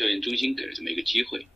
教研中心给了这么一个机会。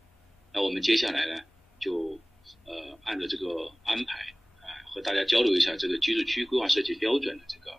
那我们接下来呢，就呃按照这个安排啊，和大家交流一下这个居住区规划设计标准的这个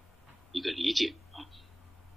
一个理解啊。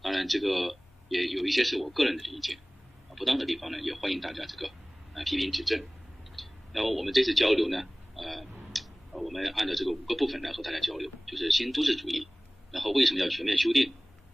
当然，这个也有一些是我个人的理解啊，不当的地方呢，也欢迎大家这个啊批评指正。那么我们这次交流呢，呃，我们按照这个五个部分来和大家交流，就是新都市主义，然后为什么要全面修订，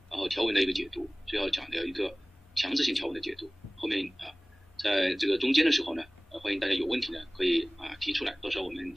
然后条文的一个解读，最后讲的一个强制性条文的解读。后面啊，在这个中间的时候呢，呃，欢迎大家有问题呢可以啊提出来，到时候我们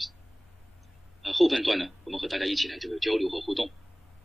呃后半段呢，我们和大家一起来这个交流和互动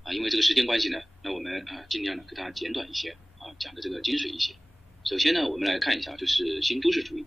啊，因为这个时间关系呢，那我们啊尽量呢给大家简短一些啊，讲的这个精髓一些。首先呢，我们来看一下就是新都市主义。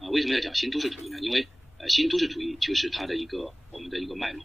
啊，为什么要讲新都市主义呢？因为呃，新都市主义就是它的一个我们的一个脉络，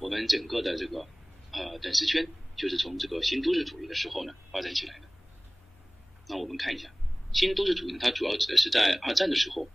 我们整个的这个呃等式圈就是从这个新都市主义的时候呢发展起来的。那我们看一下，新都市主义呢，它主要指的是在二战的时候，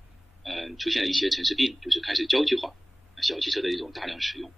嗯，出现了一些城市病，就是开始郊区化，小汽车的一种大量使用。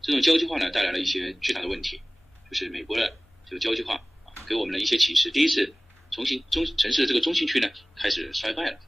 这种郊区化呢，带来了一些巨大的问题，就是美国的这个郊区化啊，给我们的一些启示。第一是，重新中城市的这个中心区呢，开始衰败了。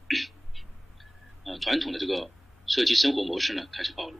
呃，传统的这个设计生活模式呢开始暴露，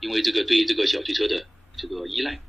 因为这个对于这个小汽车的这个依赖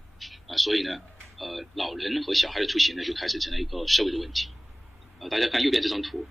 啊，所以呢，呃，老人和小孩的出行呢就开始成了一个社会的问题。啊，大家看右边这张图，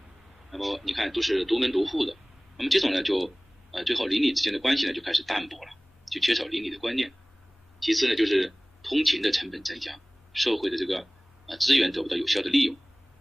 那么你看都是独门独户的，那么这种呢就呃最后邻里之间的关系呢就开始淡薄了，就缺少邻里的观念。其次呢就是通勤的成本增加，社会的这个呃资源得不到有效的利用，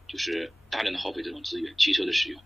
就是大量的耗费这种资源，汽车的使用。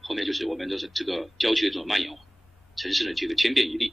后面就是我们都是这个郊区的这种蔓延化，城市的这个千变一律。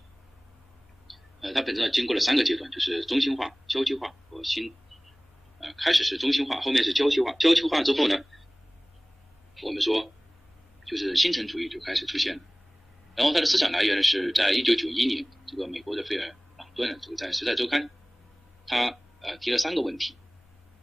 呃，它本质上经过了三个阶段，就是中心化、郊区化和新。呃，开始是中心化，后面是郊区化。郊区化之后呢，我们说就是新城主义就开始出现了。然后他的思想来源是在一九九一年，这个美国的费尔朗顿这个在《时代周刊》，他呃提了三个问题。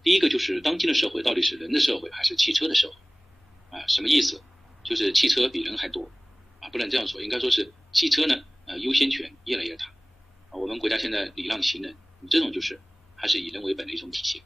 第一个就是当今的社会到底是人的社会还是汽车的社会？啊，什么意思？就是汽车比人还多，啊，不能这样说，应该说是汽车呢，呃，优先权越来越大，啊，我们国家现在礼让行人，这种就是还是以人为本的一种体现。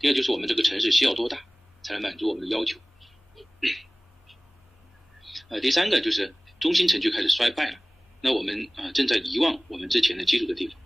第二就是我们这个城市需要多大才能满足我们的要求？呃，第三个就是中心城区开始衰败了，那我们啊正在遗忘我们之前的基础的地方。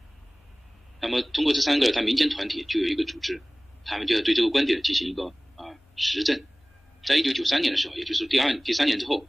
那么通过这三个，它民间团体就有一个组织，他们就要对这个观点进行一个啊实证。在一九九三年的时候，也就是第二、第三年之后，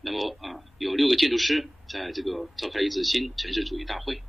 那么啊，有六个建筑师在这个召开了一次新城市主义大会，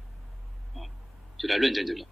啊，就来论证这个。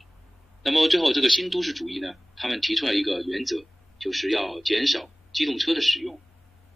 那么最后，这个新都市主义呢，他们提出来一个原则，就是要减少机动车的使用，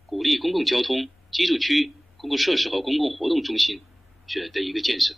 鼓励公共交通、居住区、公共设施和公共活动中心选的一个建设，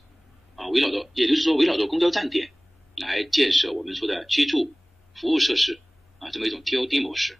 啊，围绕着，也就是说围绕着公交站点来建设我们说的居住服务设施，啊，这么一种 TOD 模式。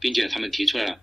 并且他们提出来了，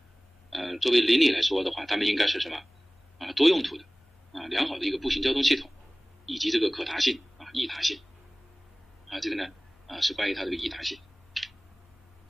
呃，作为邻里来说的话，他们应该是什么？啊，多用途的，啊，良好的一个步行交通系统，以及这个可达性啊，易达性，啊，这个呢，啊，是关于它这个易达性。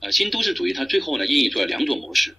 呃，新都市主义它最后呢，应用出了两种模式，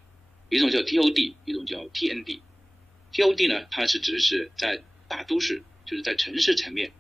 一种叫 TOD，一种叫 TND。TOD 呢，它是指是在大都市，就是在城市层面，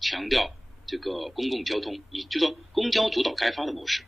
强调这个公共交通，以就说公交主导开发的模式，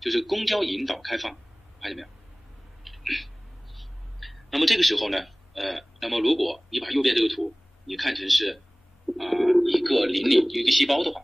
就是公交引导开发。看见没有？那么这个时候呢，呃，那么如果你把右边这个图你看成是啊一个邻里一个细胞的话，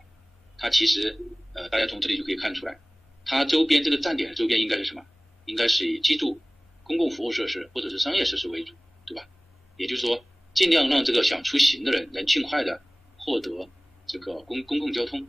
它其实呃大家从这里就可以看出来，它周边这个站点周边应该是什么？应该是以居住、公共服务设施或者是商业设施为主，对吧？也就是说，尽量让这个想出行的人能尽快的获得这个公公共交通。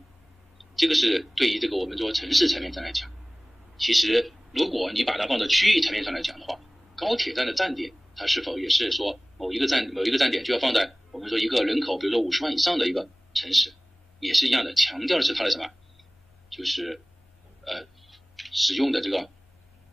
这个是对于这个我们说城市层面上来讲，其实。如果你把它放在区域层面上来讲的话，高铁站的站点，它是否也是说某一个站某一个站点就要放在我们说一个人口，比如说五十万以上的一个城市，也是一样的，强调的是它的什么？就是呃使用的这个，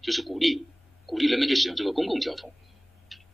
就是鼓励鼓励人们去使用这个公共交通。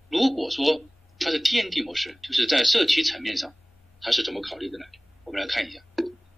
如果说它是 TND 模式，就是在社区层面上，它是怎么考虑的呢？我们来看一下，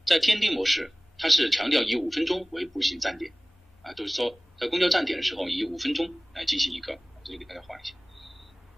在 TND 模式，它是强调以五分钟为步行站点，啊，就是说。在公交站点的时候，以五分钟来进行一个，这里给大家画一下，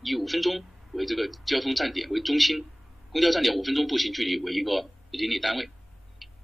以五分钟为这个交通站点为中心，公交站点五分钟步行距离为一个邻里单位，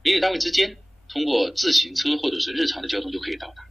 邻里单位之间通过自行车或者是日常的交通就可以到达。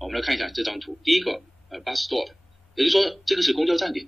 我们来看一下这张图，第一个呃 bus stop，也就是说，这个是公交站点，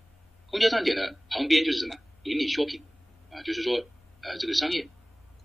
公交站点呢旁边就是什么邻里 shopping 啊，就是说呃这个商业，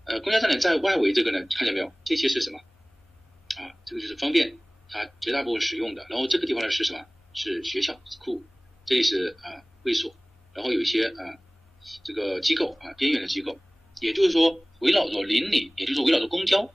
呃公交站点在外围这个呢，看见没有？这些是什么？啊，这个就是方便它绝大部分使用的。然后这个地方呢是什么？是学校 school，这里是啊会所，然后有一些啊这个机构啊边缘的机构，也就是说围绕着邻里，也就是说围绕着公交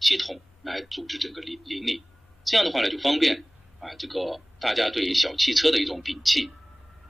系统来组织整个邻邻里，这样的话呢就方便。啊，这个大家对小汽车的一种摒弃，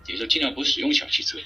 也就尽量不使用小汽车。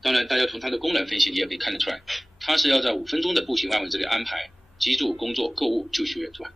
当然，大家从它的功能分析，你也可以看得出来，它是要在五分钟的步行范围之内安排居住、工作、购物、就学，是吧？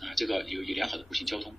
啊，这个有有良好的步行交通。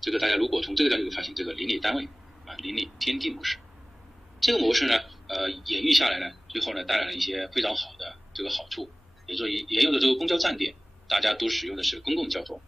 这个大家如果从这个角度发现，这个邻里单位啊，邻里天地模式，这个模式呢，呃，演绎下来呢，最后呢，带来了一些非常好的这个好处，也就说，沿用的这个公交站点，大家都使用的是公共交通。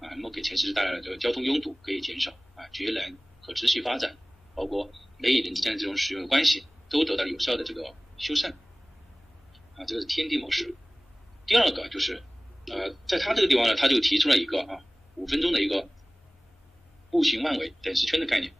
啊，那么给城市带来了这个交通拥堵可以减少啊，节能和持续发展，包括人与人之间的这种使用的关系都得到有效的这个修缮啊，这个是天地模式。第二个就是，呃，在他这个地方呢，他就提出了一个啊五分钟的一个步行万维等时圈的概念。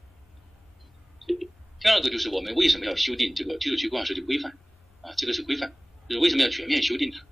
第二个就是我们为什么要修订这个居住区规划设计规范啊？这个是规范，就是为什么要全面修订它？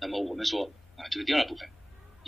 那么我们说啊，这个第二部分。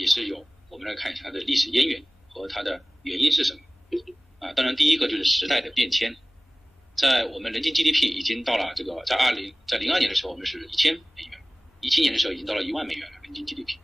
也是有，我们来看一下它的历史渊源和它的原因是什么啊？当然，第一个就是时代的变迁，在我们人均 GDP 已经到了这个，在二零在零二年的时候，我们是一千美元，一七年的时候已经到了一万美元了人均 GDP。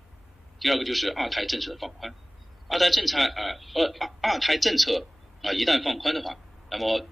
第二个就是二胎政策的放宽，二胎政策啊，二二二胎政策啊，一旦放宽的话，那么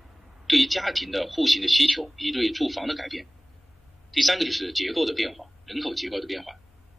对于家庭的户型的需求以及对住房的改变。第三个就是结构的变化，人口结构的变化。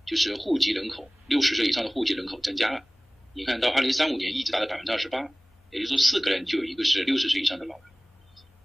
就是户籍人口六十岁以上的户籍人口增加了，你看到二零三五年一直达到百分之二十八，也就是说四个人就有一个是六十岁以上的老人。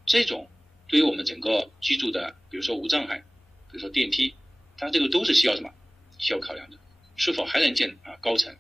这种对于我们整个居住的，比如说无障碍，比如说电梯，它这个都是需要什么？需要考量的。是否还能建啊高层？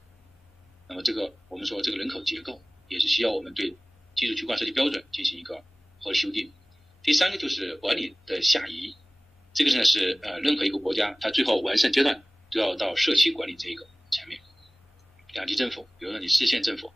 那么这个我们说这个人口结构也是需要我们对居住区规划设计标准进行一个和修订。第三个就是管理的下移，这个呢是呃任何一个国家它最后完善阶段。都要到社区管理这一个层面，两级政府，比如说你市县政府，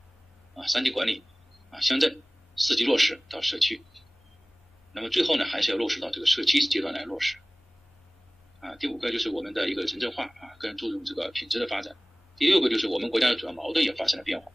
啊，三级管理，啊，乡镇，四级落实到社区，那么最后呢，还是要落实到这个社区阶段来落实，啊，第五个就是我们的一个城镇化啊，更注重这个品质的发展，第六个就是我们国家的主要矛盾也发生了变化，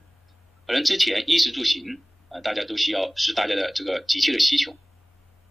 可能之前衣食住行啊，大家都需要是大家的这个急切的需求，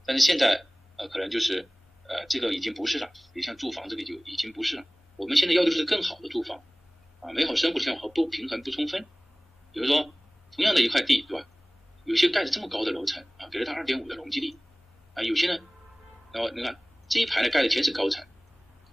但是现在呃，可能就是呃，这个已经不是了，你像住房这个就已经不是了。我们现在要的是更好的住房，啊，美好生活的生活不平衡不充分。比如说，同样的一块地，对吧？有些盖的这么高的楼层啊，给了它二点五的容积率，啊，有些呢，然后你看这一排呢盖的全是高层，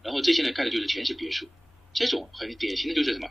然后这些呢盖的就是全是别墅，这种很典型的就是什么？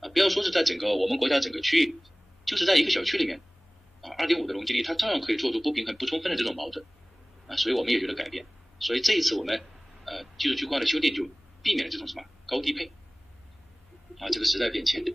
啊，不要说是在整个我们国家整个区域，就是在一个小区里面，啊，二点五的容积率，它照样可以做出不平衡不充分的这种矛盾，啊，所以我们也觉得改变。所以这一次我们呃技术区规划的修订就。避免了这种什么高低配啊，这个时代变迁的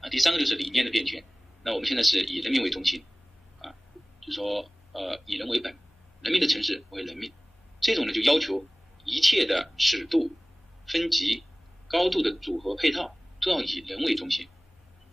啊。第三个就是理念的变迁。那我们现在是以人民为中心啊，就说呃以人为本，人民的城市为人民。这种呢就要求一切的尺度、分级、高度的组合配套都要以人为中心。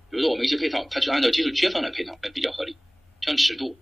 比如说我们一些配套，它就按照技术缺方来配套，哎比较合理。像尺度，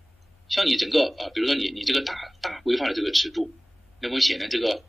像你整个啊，比如说你你这个大大规划的这个尺度，那么显然这个。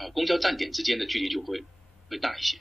啊，公交站点之间的距离就会会大一些，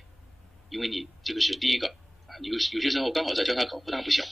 因为你这个是第一个啊，你有有些时候刚好在交叉口不大不小。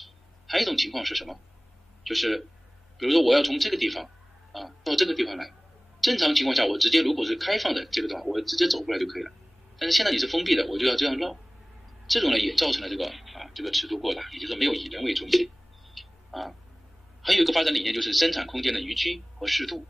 还有一种情况是什么？就是比如说我要从这个地方啊到这个地方来，正常情况下我直接如果是开放的这个地方，我直接走过来就可以了。但是现在你是封闭的，我就要这样绕，这种呢也造成了这个啊这个尺度过大，也就是说没有以人为中心啊。还有一个发展理念就是生产空间的宜居和适度。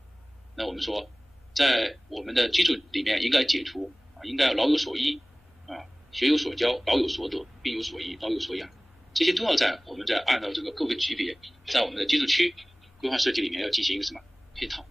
那我们说。在我们的基础里面，应该解除啊，应该老有所依啊，学有所教，老有所得，病有所医，老有所养，这些都要在我们在按照这个各个级别，在我们的居住区规划设计里面要进行一个什么配套。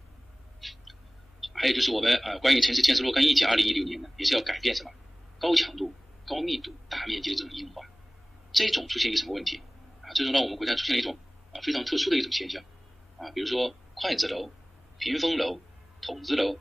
还有就是我们呃关于城市建设若干意见二零一六年呢，也是要改变什么高强度、高密度、大面积的这种硬化，这种出现一个什么问题啊？这种让我们国家出现了一种啊非常特殊的一种现象啊，比如说筷子楼、屏风楼。筒子楼，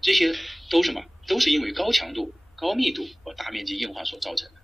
这些都什么？都是因为高强度、高密度和大面积硬化所造成的。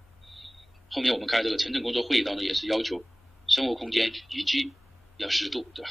后面我们开这个城镇工作会议当中也是要求，生活空间宜居要适度，对吧？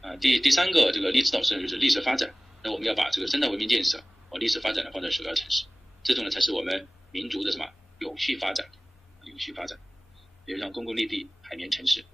啊，第第三个这个历史导师就是历史发展，那我们要把这个生态文明建设和历史发展呢放在首要城市，这种呢才是我们民族的什么永续发展，永续发展，比如像公共绿地、海绵城市，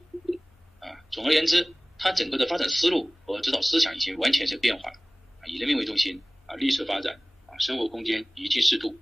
啊，总而言之，它整个的发展思路和指导思想已经完全是变化了，啊，以人民为中心，啊，绿色发展，啊，生活空间宜居适度，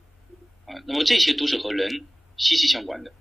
啊，那么这些都是和人息息相关的。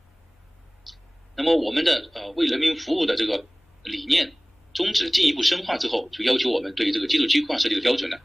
那么我们的呃为人民服务的这个理念。宗旨进一步深化之后，就要求我们对于这个基础计划设计的标准呢，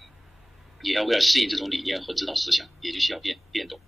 也要为了适应这种理念和指导思想，也就需要变变动。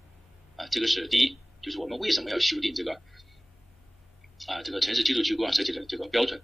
啊，这个是第一，就是我们为什么要修订这个啊这个城市居住区规划设计的这个标准。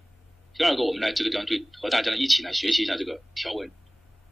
第二个，我们来这个地方对和大家一起来学习一下这个条文。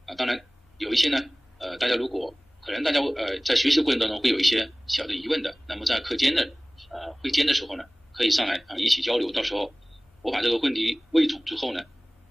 啊，当然有一些呢，呃，大家如果可能大家呃在学习的过程当中会有一些小的疑问的，那么在课间的呃会间的时候呢，可以上来啊一起交流，到时候。我把这个问题汇总之后呢，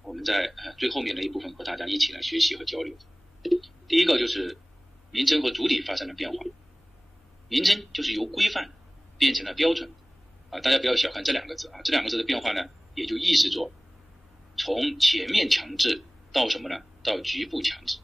我们在呃最后面的一部分和大家一起来学习和交流。第一个就是名称和主体发生了变化，名称就是由规范变成了标准啊，大家不要小看这两个字啊，这两个字的变化呢，也就意识着从全面强制到什么呢？到局部强制。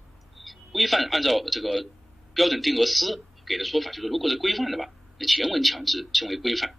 规范按照这个标准定额司给的说法，就是如果是规范的吧，那前文强制称为规范。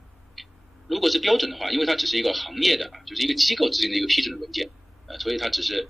如果是标准的话，因为它只是一个行业的啊，就是一个机构之间的一个批准的文件，呃，所以它只是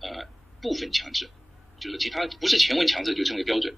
呃部分强制，就是其他不是前文强制就称为标准。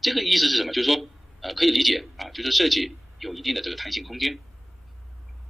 这个意思是什么？就是说呃可以理解啊，就是设计有一定的这个弹性空间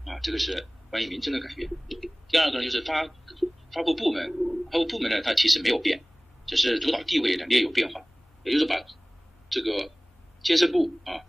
啊，这个是关于名称的改变。第二个呢，就是发发布部门，发布部门呢它其实没有变，只是主导地位呢略有变化，也就是把这个建设部啊，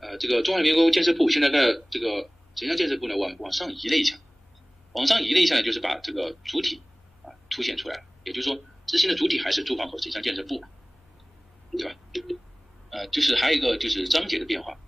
呃这个中华人民共和国建设部现在在这个。城乡建设部呢，往往上移了一下，往上移了一下呢，就是把这个主体啊凸显出来了。也就是说，执行的主体还是住房和城乡建设部，对吧？呃，就是还有一个就是章节的变化，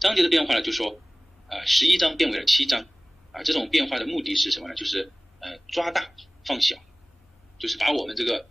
章节的变化呢，就说啊，十一章变为了七章，啊，这种变化的目的是什么呢？就是呃抓大放小，就是把我们这个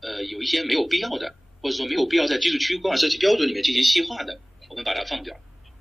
呃有一些没有必要的，或者说没有必要在居住区规划设计标准里面进行细化的，我们把它放掉。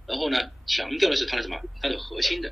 然后呢，强调的是它的什么？它的核心的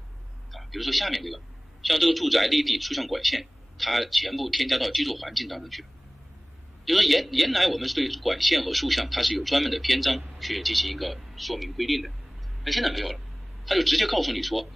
啊，比如说下面这个，像这个住宅绿地竖向管线，它全部添加到居住环境当中去了。就说原原来我们是对管线和竖向它是有专门的篇章去进行一个说明规定的，那现在没有了，它就直接告诉你说，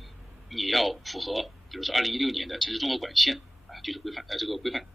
你要符合，比如说二零一六年的城市综合管线啊就是规范呃这个规范，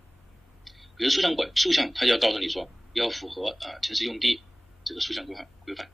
比如竖向管竖向，它就要告诉你说要符合啊城市用地这个竖向规范规范。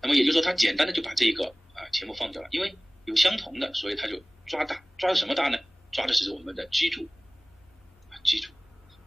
那么也就是说，他简单的就把这一个啊全部放掉了，因为有相同的，所以他就抓大，抓什么大呢？抓的是我们的居住啊居住。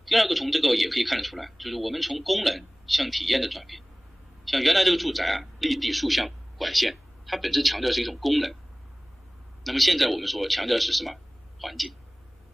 第二个从这个也可以看得出来，就是我们从功能向体验的转变。像原来这个住宅啊，立地竖向管线，它本质强调是一种功能。那么现在我们说强调的是什么？环境，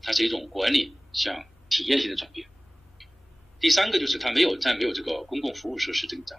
它是一种管理向体验性的转变。第三个就是它没有再没有这个公共服务设施这一章，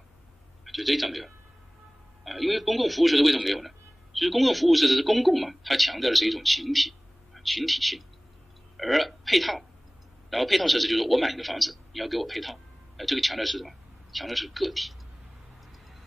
就这一章没有。啊，因为公共服务设施为什么没有呢？就是公共服务设施是公共嘛，它强调的是一种群体啊，群体性，而配套，然后配套设施就是我买你的房子，你要给我配套，啊，这个强调是什么？强调是个体，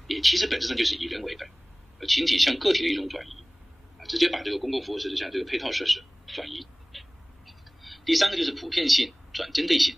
也其实本质上就是以人为本，群体向个体的一种转移，直接把这个公共服务设施向这个配套设施转移。第三个就是普遍性转针对性，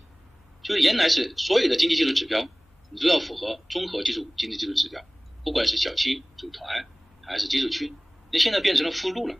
就是原来是所有的经济技术指标，你都要符合综合技术经济技术指标。不管是小区组团还是居住区，那现在变成了附录了，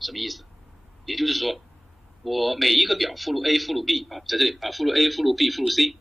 什么意思？也就是说，我每一个表附录 A、附录 B 啊，在这里啊，附录 A、附录 B、附录 C，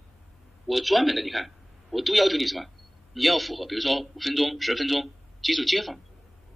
我专门的，你看，我都要求你什么？你要符合，比如说五分钟、十分钟基础街坊，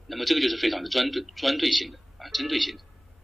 那么这个就是非常的专对、专对性的啊，针对性的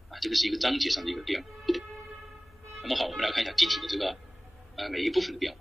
啊，这个是一个章节上的一个变化。那么好，我们来看一下具体的这个呃每一部分的变化，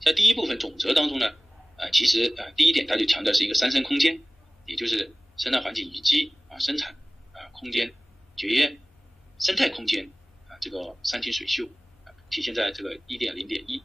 在第一部分总则当中呢。啊，其实啊，第一点，它就强调是一个三生空间，也就是生态环境以及啊，生产啊，空间节约，生态空间啊，这个山清水秀啊，体现在这个一点零点一，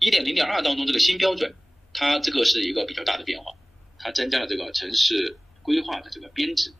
一点零点二当中这个新标准，它这个是一个比较大的变化，它增加了这个城市规划的这个编制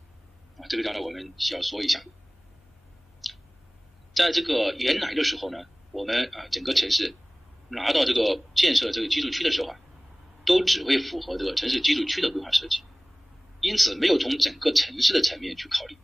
啊，这个将呢我们需要说一下，在这个原来的时候呢，我们啊整个城市拿到这个建设这个居住区的时候啊。都只会符合这个城市居住区的规划设计，因此没有从整个城市的层面去考虑，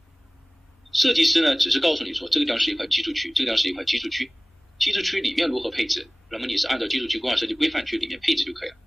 设计师呢只是告诉你说这个地方是一块居住区，这个地方是一块居住区，居住区里面如何配置，那么你是按照居住区规划设计规范去里面配置就可以了。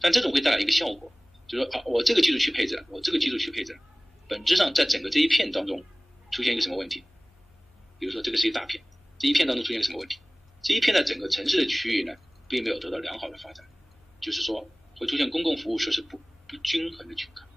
但这种会带来一个效果，就说啊，我这个居住区配置了，我这个居住区配置了，本质上在整个这一片当中出现一个什么问题？比如说这个是一大片，这一片当中出现了什么问题？这一片在整个城市的区域呢，并没有得到良好的发展，就是说会出现公共服务设施不不均衡的情况。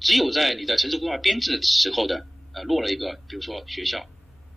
只有在你在城市规划编制的时候的呃落了一个，比如说学校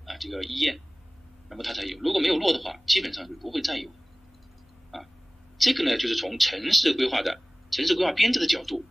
啊这个医院，那么它才有。如果没有落的话，基本上就不会再有。啊，这个呢就是从城市规划的城市规划编制的角度，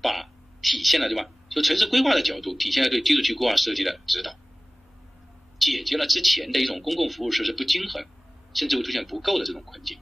把体现了对吧？就城市规划的角度体现了对居住区规划设计的指导。解决了之前的一种公共服务设施不均衡，甚至会出现不够的这种困境。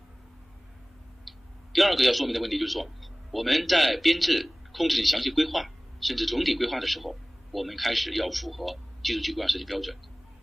第二个要说明的问题就是说，我们在编制、控制性、详细规划，甚至总体规划的时候，我们开始要符合居住区规划设计标准。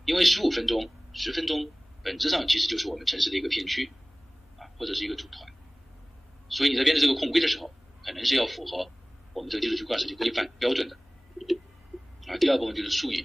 因为十五分钟、十分钟，本质上其实就是我们城市的一个片区，啊，或者是一个组团。所以你在编制这个控规的时候，可能是要符合我们这个居住区规划设计规范标准的。啊，第二部分就是术语。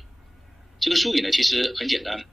这个术语呢，其实很简单，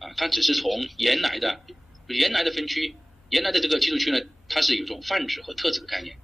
啊，它只是从原来的原来的分区，原来的这个居住区呢，它是有一种泛指和特指的概念。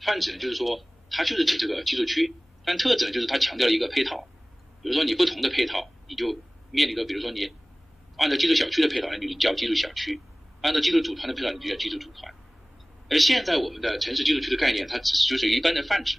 泛指呢，就是说它就是指这个居住区；但特指呢，就是它强调了一个配套。比如说你不同的配套，你就面临个，比如说你按照居住小区的配套，那你就叫居住小区；按照居住组团的配套，你就叫居住组团。而现在我们的城市居住区的概念，它只是就是一般的泛指，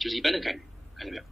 就是一般的概念，看见没有？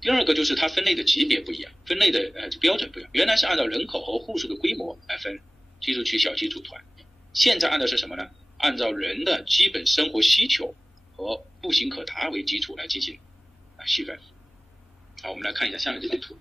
第二个就是它分类的级别不一样，分类的呃标准不一样。原来是按照人口和户数的规模来分居住区、小区组团，现在按照是什么呢？按照人的基本生活需求和步行可达为基础来进行啊细分。好，我们来看一下下面这张图。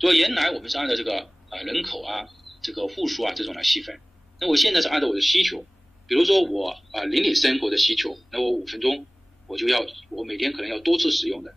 说原来我们是按照这个啊人口啊、这个户数啊这种来细分，那我现在是按照我的需求，比如说我啊邻里生活的需求，那我五分钟我就要我每天可能要多次使用的。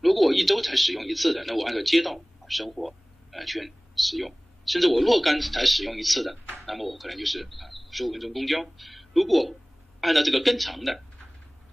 如果我一周才使用一次的，那我按照街道啊生活呃圈使用，甚至我若干才使用一次的，那么我可能就是啊十五分钟公交。如果按照这个更长的，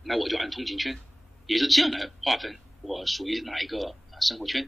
那我就按通勤圈，也是这样来划分我属于哪一个啊生活圈。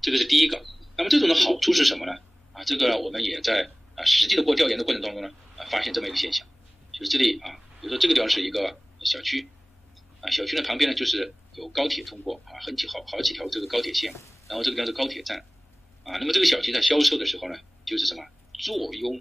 这个是第一个。那么这种的好处是什么呢？啊，这个我们也在啊实际的过调研的过程当中呢发现这么一个现象，就是这里啊，比如说这个地方是一个小区。啊，小区的旁边呢，就是有高铁通过啊，很几好好几条这个高铁线，然后这个地方是高铁站，啊，那么这个小区在销售的时候呢，就是什么坐拥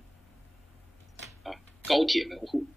啊高铁门户，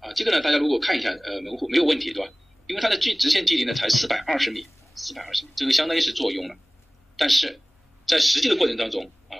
啊，这个呢，大家如果看一下呃门户没有问题对吧？因为它的距直线距离呢才四百二十米，四百二十米，这个相当于是坐拥了，但是在实际的过程当中啊，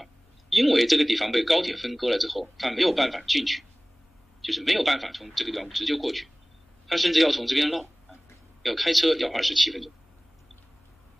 因为这个地方被高铁分割了之后，它没有办法进去，就是没有办法从这个地方直接过去。他甚至要从这边绕，要开车要二十七分钟，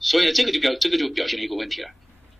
所以呢，这个就表这个就表现了一个问题了，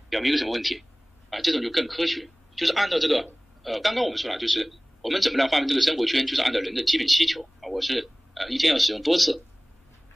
表明一个什么问题？啊，这种就更科学，就是按照这个呃，刚刚我们说了，就是我们怎么来划分这个生活圈，就是按照人的基本需求啊，我是呃一天要使用多次，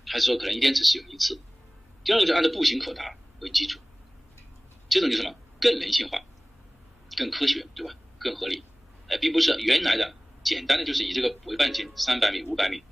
还是说可能一天只使用一次？第二个就按照步行可达为基础，这种就什么更人性化、更科学，对吧？更合理，哎，并不是原来的简单的就是以这个为半径三百米、五百米。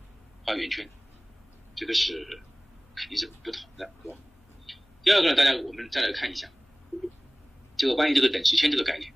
画圆圈，这个是肯定是不同的，对吧？第二个呢，大家我们再来看一下，这个关于这个等时圈这个概念。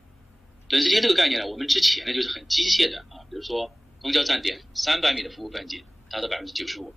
等时圈这个概念呢，我们之前呢就是很机械的啊，比如说公交站点三百米的服务半径达到百分之九十五，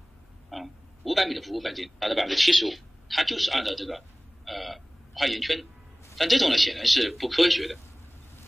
啊，五百米的服务半径达到百分之七十五，它就是按照这个呃画圆圈。但这种呢显然是不科学的。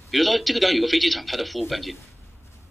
比如说这个地方有个飞机场，它的服务半径，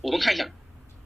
我们看一下。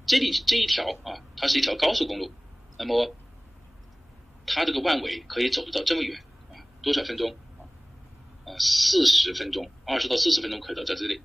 这里这一条啊，它是一条高速公路，那么它这个万维可以走得到这么远啊，多少分钟啊？啊，四十分钟，二十到四十分钟可以到在这里。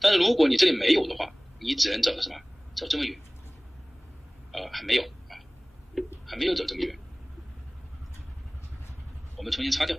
但是如果你这里没有的话，你只能走到什么？走这么远？呃，还没有啊，还没有走这么远。我们重新擦掉。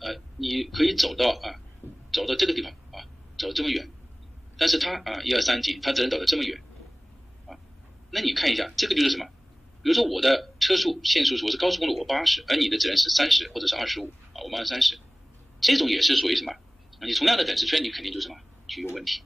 呃，你可以走到啊，走到这个地方啊，走这么远。但是它啊，一二三级，它只能走得这么远，啊，那你看一下，这个就是什么？比如说我的车速限速是我是高速公路我八十，而你的只能是三十或者是二十五啊，我们按三十，这种也是属于什么？你同样的等时圈，你肯定就什么就有问题，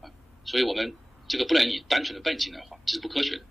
啊，所以我们这个不能以单纯的半径来画，这是不科学的。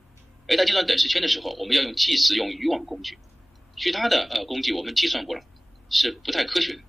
哎在计算等式圈的时候，我们要用计时用渔网工具，其他的呃工具我们计算过了，是不太科学的。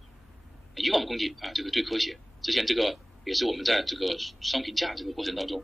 以往工具啊，这个最科学。之前这个也是我们在这个双评价这个过程当中，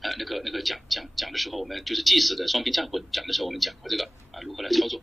啊，那个那个讲讲讲的时候，我们就是计时的双评价过讲的时候，我们讲过这个啊，如何来操作，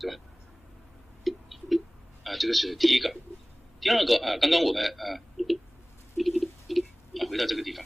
对吧？啊，这个是第一个。第二个啊，刚刚我们啊啊回到这个地方，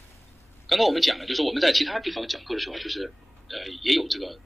刚刚我们讲了，就是我们在其他地方讲课的时候，就是呃也有这个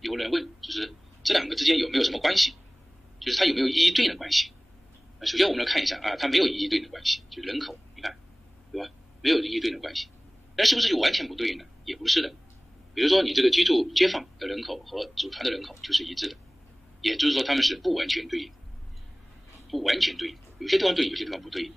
有人问，就是这两个之间有没有什么关系？就是它有没有一一对应的关系？首先我们来看一下啊，它没有一一对应的关系，就人口，你看，对吧？没有一一对应的关系，那是不是就完全不对应呢？也不是的。比如说你这个居住街坊的人口和组团的人口就是一致的，也就是说他们是不完全对应，不完全对应。有些地方对，有些地方不对应，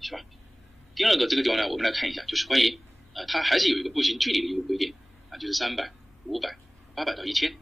是吧？第二个这个地方呢，我们来看一下，就是关于啊，它还是有一个步行距离的一个规定啊，就是三百、五百、八百到一千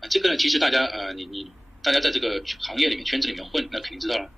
啊。这个呢，其实大家呃，你你大家在这个行业里面圈子里面混，那肯定知道了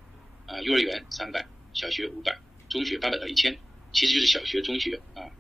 啊。幼儿园三百，小学五百，中学八百到一千，其实就是小学、中学啊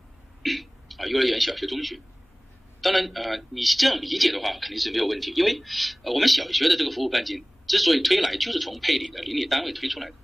啊，幼儿园、小学、中学。当然呃，你这样理解的话，肯定是没有问题，因为呃，我们小学的这个服务半径。之所以推来，就是从配里的邻里单位推出来的。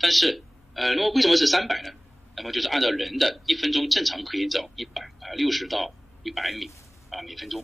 但是，呃，那么为什么是三百呢？那么就是按照人的一分钟正常可以走一百啊六十到一百米啊每分钟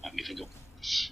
啊每分钟，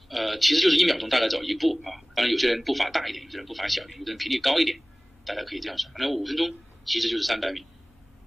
呃，其实就是一秒钟大概走一步啊。当然有些人步伐大一点，有些人步伐小一点，有的人频率高一点，大家可以这样算。那五分钟其实就是三百米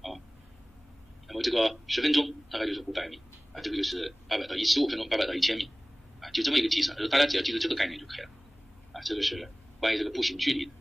啊。那么这个十分钟大概就是五百米啊，这个就是八百到一十五分钟八百到一千米。啊，就这么一个计算，就是大家只要记住这个概念就可以了。啊，这个是关于这个步行距离的，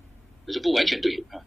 就是不完全对啊。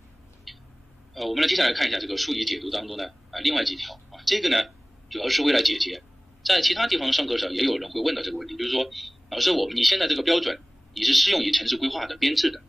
呃，我们来接下来看一下这个数理解读当中呢啊，另外几条啊，这个呢主要是为了解决在其他地方上课的时候也有人会问到这个问题，就是说老师，我们你现在这个标准你是适用于城市规划的编制的，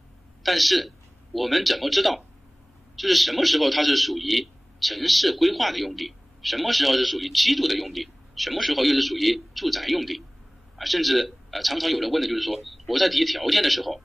但是我们怎么知道就是什么时候它是属于城市规划的用地，什么时候是属于居住的用地，什么时候又是属于住宅用地？啊，甚至呃，常常有人问的就是说，我在提条件的时候，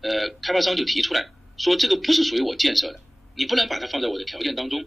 呃，开发商就提出来说，这个不是属于我建设的，你不能把它放在我的条件当中，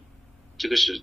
这个是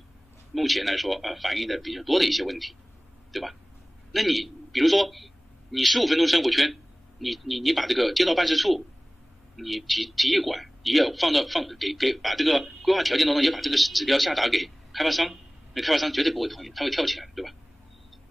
目前来说啊反映的比较多的一些问题，对吧？那你比如说，你十五分钟生活圈，你你你把这个街道办事处，你体体育馆，你也放到放给给把这个规划条件当中也把这个指标下达给开发商，那开发商绝对不会同意，他会跳起来，对吧？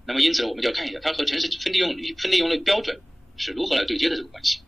那么因此呢，我们就要看一下它和城市分地用分地用的标准是如何来对接的这个关系。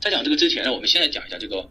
在讲这个之前呢，我们现在讲一下这个，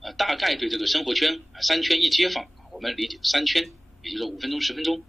呃，大概对这个生活圈啊三圈一街坊啊，我们理解三圈，也就是五分钟十分钟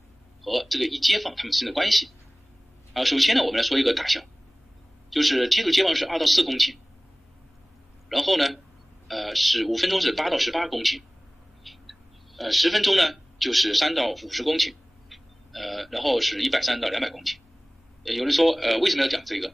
和这个一街坊他们之间的关系。啊，首先呢，我们来说一个大小，就是接触街坊是二到四公顷，然后呢，呃，是五分钟是八到十八公顷，呃，十分钟呢就是三到五十公顷。呃，然后是一百三到两百公顷。有人说，呃，为什么要讲这个？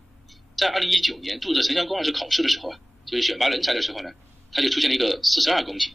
在二零一九年注册城乡规划师考试的时候啊，就是选拔人才的时候呢，它就出现了一个四十二公顷。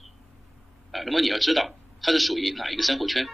啊，那么你要知道它是属于哪一个生活圈？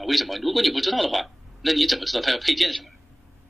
啊，为什么？如果你不知道的话，那你怎么知道它要配件什么？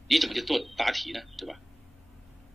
你怎么去做答题呢？对吧？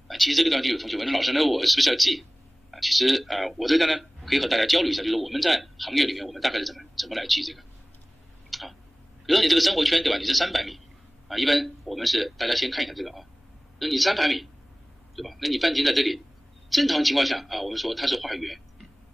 啊，其实这个地方就有同学问，老师，那我是不是要记？啊，其实啊，我这个呢可以和大家交流一下，就是我们在行业里面，我们大概是怎么怎么来记这个？啊比如说你这个生活圈对吧？你是三百米，啊，一般我们是大家先看一下这个啊，那你三百米，对吧？那你半径在这里，正常情况下啊，我们说它是画圆，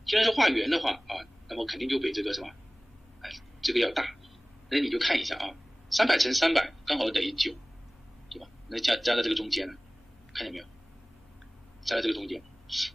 既然是画圆的话啊，那么肯定就比这个什么，哎，这个要大，那你就看一下啊，三百乘三百刚好等于九，对吧？那加加在这个中间呢，看见没有？加在这个中间，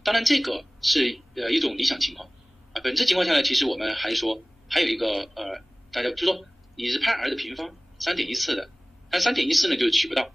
当然这个是呃一种理想情况啊，本质情况下呢，其实我们还说还有一个呃，大家就说。你是派 r 的平方三点一四的，但三点一四呢就取不到，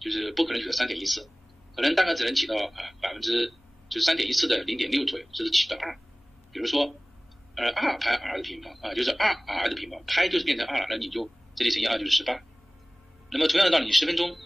就是不可能取到三点一四，可能大概只能取到啊百分之就是三点一四的零点六左右，就是取到二。比如说，呃二派 r 的平方啊，就是二 r 的平方，派就是变成二了，那你就这里乘以二就是十八。那么同样的道理，你十分钟，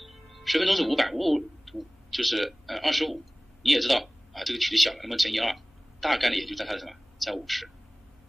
十分钟是五百五五就是呃二十五，你也知道啊这个取的小了，那么乘以二，大概呢也就在它的什么在五十。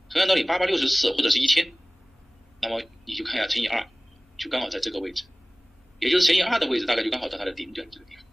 同样道理，八八六十四或者是一千。那么你就看一下乘以二，就刚好在这个位置，也就是乘以二的位置大概就刚好到它的顶点这个地方。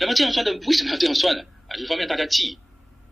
那么这样算的为什么要这样算呢？啊，就方便大家记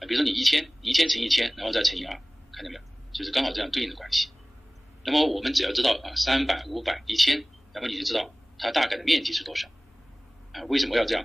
啊。比如说你一千，一千乘一千，然后再乘以二，看见没有？就是刚好这样对应的关系。那么我们只要知道啊，三百、五百、一千，那么你就知道它大概的面积是多少。啊，为什么要这样？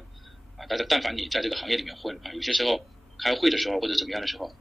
啊，大家但凡你在这个行业里面混啊，有些时候开会的时候或者怎么样的时候，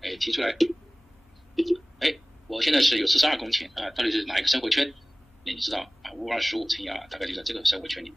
哎，提出来，哎，我现在是有四十二公顷啊，到底是哪一个生活圈？那你知道啊，五二十五乘以二，大概就在这个生活圈里。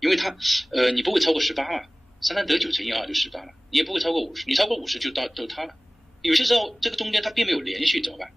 因为它，呃，你不会超过十八嘛，三三得九乘以二就十八了，你也不会超过五十，你超过五十就到到它了。有些时候这个中间它并没有连续怎么办？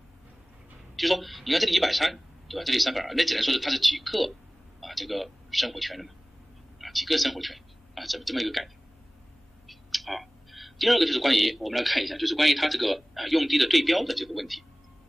就是说你看这里一百三，对吧？这里三百二，那只能说是它是几个啊这个生活圈的嘛，啊几个生活圈。啊，这么这么一个概念，啊，第二个就是关于我们来看一下，就是关于它这个啊用地的对标的这个问题，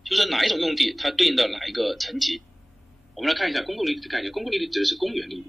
就是哪一种用地它对应的哪一个层级？我们来看一下公共利的概念，公共利率指的是公园利率，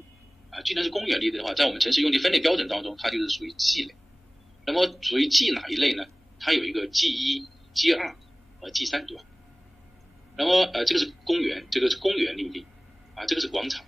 啊，既然是公园利率的话，在我们城市用地分类标准当中，它就是属于 G 类。那么属于 G 哪一类呢？它有一个 G 一、G 二和 G 三，对吧？那么呃，这个是公园，这个是公园绿地，啊，这个是广场。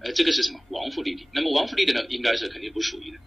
呃，这个是什么王府绿地？那么王府绿地呢，应该是肯定不属于的。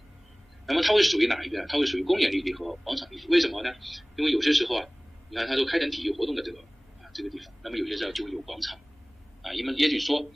那么它会属于哪一个？它会属于公园绿地和广场绿地。为什么呢？因为有些时候啊，你看它都开展体育活动的这个啊这个地方，那么有些时候就会有广场啊。因为也许说，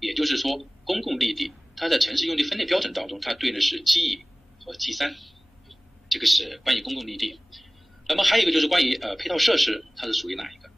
也就是说，公共绿地它在城市用地分类标准当中，它对应的是 G 和 G 三，这个是关于公共绿地。那么还有一个就是关于呃配套设施，它是属于哪一个？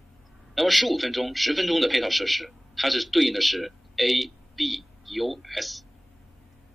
那么十五分钟、十分钟的配套设施，它是对应的是 A、B。US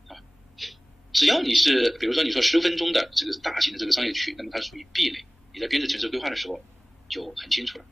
啊，只要你是，比如说你说十分钟的这个大型的这个商业区，那么它属于 B 类。你在编制城市规划的时候就很清楚了。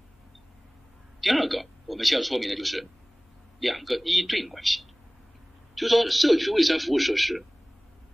第二个，我们需要说明的就是两个一一对应关系，就是说社区卫生服务设施，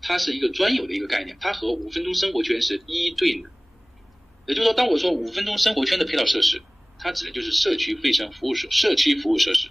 它是一个专有的一个概念，它和五分钟生活圈是一一对应的。也就是说，当我说五分钟生活圈的配套设施，它指的就是社区卫生服务设社区服务设施。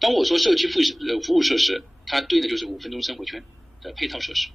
当我说社区服呃服务设施，它对应的就是五分钟生活圈的配套设施，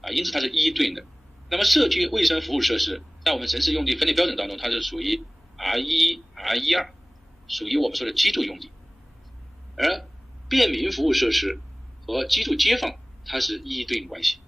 啊，因此它是一一对应的。那么社区卫生服务设施在我们城市用地分类标准当中，它是属于 R 一 R 一二，属于我们说的居住用地。而便民服务设施和居住街坊，它是一一对应关系。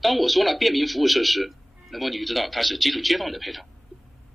当我说了便民服务设施，那么你就知道它是基础街坊的配套。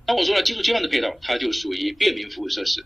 当我说了基础街坊的配套，它就属于便民服务设施。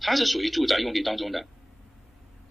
它是属于住宅用地当中的，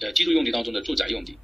呃，居住用地当中的住宅用地。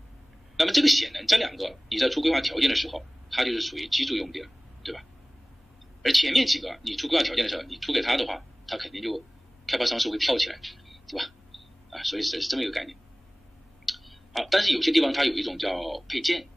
那么这个显然这两个你在出规划条件的时候，它就是属于居住用地了，对吧？而前面几个你出规划条件的时候，你出给他的话，他肯定就开发商是会跳起来，对吧？啊，所以是是这么一个概念。好，但是有些地方它有一种叫配件，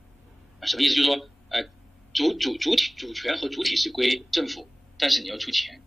啊，什么意思？就是说，呃，主主主体主权和主体是归政府，但是你要出钱，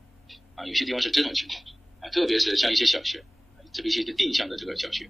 啊，有些地方是这种情况，啊，特别是像一些小学。这边一些定向的这个小学，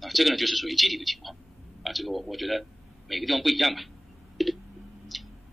啊，这个呢就是属于具体的情况，啊，这个我我觉得每个地方不一样吧。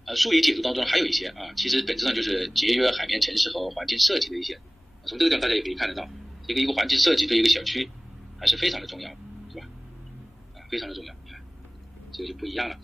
呃，术语解读当中还有一些啊，其实本质上就是节约海绵城市和环境设计的一些。从这个地方大家也可以看得到，一个一个环境设计对一个小区还是非常的重要，非常的重要，你看，这个就不一样了。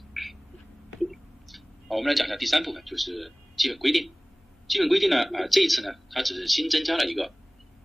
好，我们来讲一下第三部分，就是基本规定。基本规定呢，啊，这一次呢，它只是新增加了一个。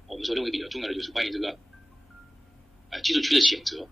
我们说认为比较重要的就是关于这个，啊，居住区的选择，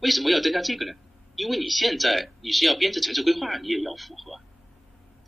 为什么要增加这个呢？因为你现在你是要编制城市规划，你也要符合。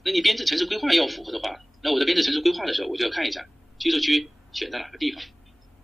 那你编制城市规划要符合的话，那我在编制城市规划的时候，我就要看一下居住区选在哪个地方。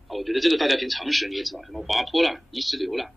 啊，我觉得这个大家凭常识你也知道，什么滑坡了、泥石流了、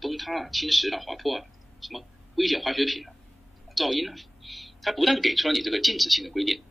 崩塌了、侵蚀了、滑坡啊，什么危险化学品啊、噪音啊，它不但给出了你这个禁止性的规定，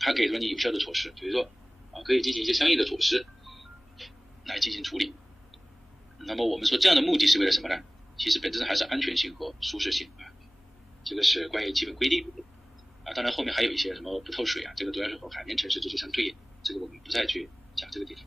还给出了你有效的措施，比如说。啊，可以进行一些相应的措施来进行处理。那么我们说这样的目的是为了什么呢？其实本质上还是安全性和舒适性啊。这个是关于基本规定啊。当然后面还有一些什么不透水啊，这个主要是和海绵城市这些相对应。这个我们不再去讲这个地方。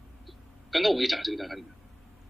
刚刚我们也讲了这个地方里面，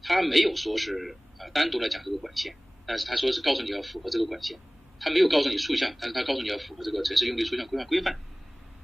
它没有说是啊单独来讲这个管线，但是他说是告诉你要符合这个管线，他没有告诉你竖向，但是他告诉你要符合这个城市用地竖向规划规范。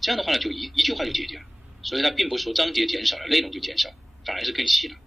这样的话呢，就一一句话就解决了。所以它并不是说章节减少了，内容就减少，反而是更细了。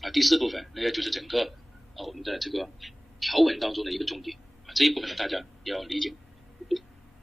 啊，第四部分，那个就是整个啊我们的这个条文当中的一个重点啊，这一部分呢大家要理解。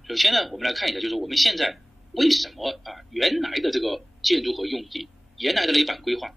首先呢，我们来看一下，就是我们现在为什么啊原来的这个建筑和用地，原来的那一版规划，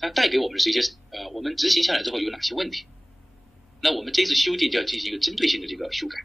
它带给我们的是一些呃我们执行下来之后有哪些问题？那我们这次修订就要进行一个针对性的这个修改。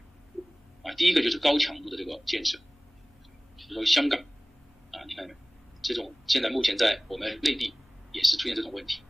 啊，第一个就是高强度的这个建设，比如说香港。啊，你看，这种现在目前在我们内地也是出现这种问题，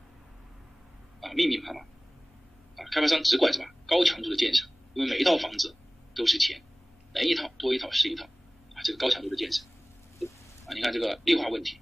啊，密密麻麻，啊，开发商只管什么？高强度的建设，因为每一套房子都是钱，能一套多一套是一套，啊，这个高强度的建设，啊，你看这个绿化问题，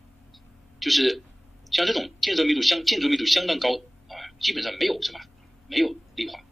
就是像这种建设密度相建筑密度相当高啊，基本上没有什么没有绿化，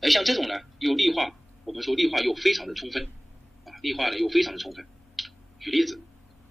而像这种呢又绿化，我们说绿化又非常的充分，啊，绿化呢又非常的充分，举例子。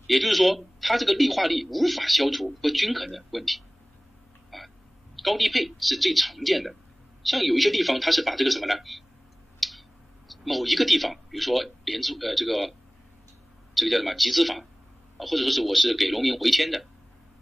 也就是说，它这个绿化率无法消除不均衡的问题，啊，高低配是最常见的。像有一些地方，它是把这个什么呢？某一个地方，比如说廉租呃这个这个叫什么集资房啊，或者说是我是给农民回迁的，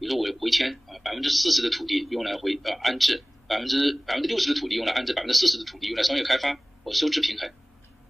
比如说我回迁啊，百分之四十的土地用来回呃安置，百分之百分之六十的土地用来安置，百分之四十的土地用来商业开发，我收支平衡，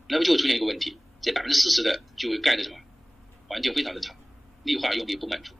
那么就会出现一个问题，这百分之四十的就会盖的什么，环境非常的差。绿化用地不满足，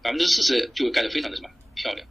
百分之四十就会盖得非常的什么漂亮，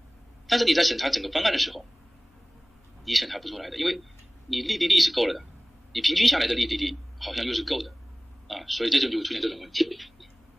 但是你在审查整个方案的时候，你审查不出来的，因为你绿地率是够了的，你平均下来的绿地率好像又是够的，啊，所以这种就会出现这种问题。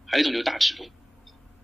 还有一种就是大尺度，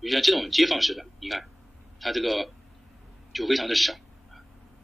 比如像这种街坊式的，你看它这个就非常的少，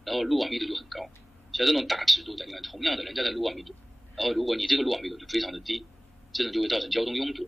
然后路网密度就很高。像这种大尺度的，你看同样的人家的路网密度，然后如果你这个路网密度就非常的低，这种就会造成交通拥堵，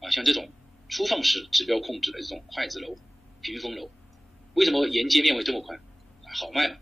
啊，像这种。粗放式指标控制的这种筷子楼、屏风楼，为什么沿街面会这么宽？好卖嘛，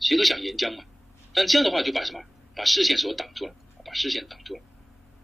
谁都想沿江嘛。但这样的话就把什么？把视线所挡住了，把视线挡住了。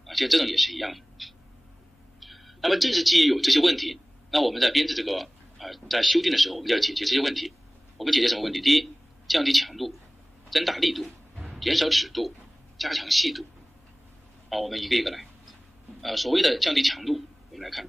啊，像这种也是一样的。那么正是基于有这些问题，那我们在编制这个啊，在修订的时候，我们就要解决这些问题。我们解决什么问题？第一，降低强度，增大力度，减少尺度，加强细度。啊，我们一个一个来。呃，所谓的降低强度，我们来看。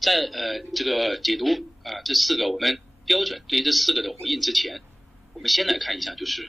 在呃这个解读啊这四个我们标准对于这四个的回应之前，我们先来看一下就是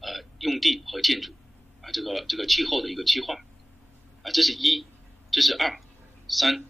呃用地和建筑啊这个这个气候的一个计划啊这是一这是二三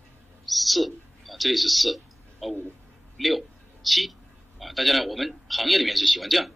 四啊这里是四啊五六七啊大家呢我们行业里面是喜欢这样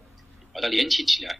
把它连起起来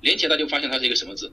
连起来大家就发现它是一个什么字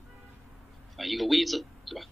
啊一个 V 字是吧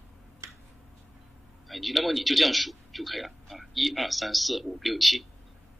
啊你那么你就这样数。就可以了啊，一二三四五六七。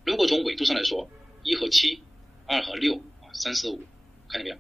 如果从纬度上来说，一和七，二和六啊，三四五，看见没有？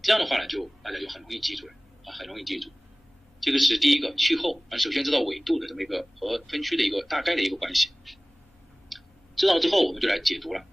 这样的话呢，就大家就很容易记住了啊，很容易记住。这个是第一个气候啊，首先知道纬度的这么一个和分区的一个大概的一个关系。知道之后，我们就来解读了。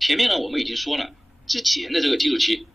前面呢，我们已经说了，之前的这个基础期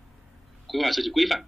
规划设计规范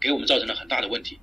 给我们造成了很大的问题。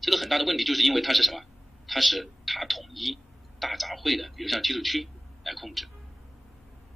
这个很大的问题就是因为它是什么？它是它统一。大杂烩的，比如像基础区来控制，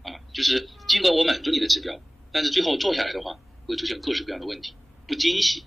啊，就是尽管我满足你的指标，但是最后做下来的话，会出现各式各样的问题，不精细。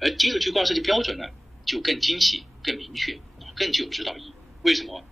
而基础区规划设计标准呢，就更精细、更明确，更具有指导意义。为什么？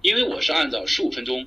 因为我是按照十五分钟，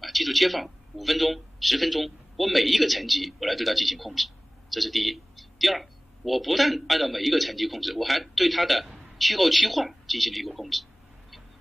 啊，记住接放五分钟、十分钟，我每一个层级我来对它进行控制，这是第一。第二，我不但按照每一个层级控制，我还对它的气候区划进行了一个控制。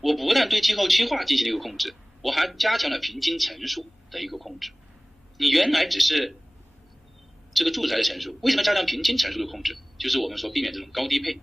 我不但对气候区划进行了一个控制，我还加强了平均层数的一个控制。你原来只是这个住宅的层数，为什么加强平均层数的控制？就是我们说避免这种高低配。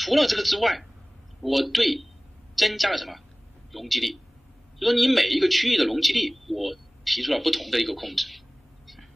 除了这个之外，我对增加了什么容积率？就说你每一个区域的容积率，我提出了不同的一个控制。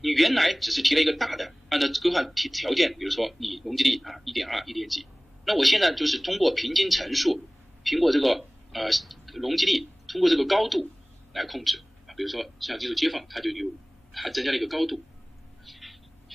你原来只是提了一个大的，按照规划条条件，比如说你容积率啊一点二、一点几，那我现在就是通过平均层数。苹果这个呃容积率通过这个高度来控制啊，比如说像基础街坊，它就有还增加了一个高度，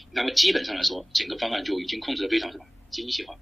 那么基本上来说，整个方案就已经控制的非常什么精细化。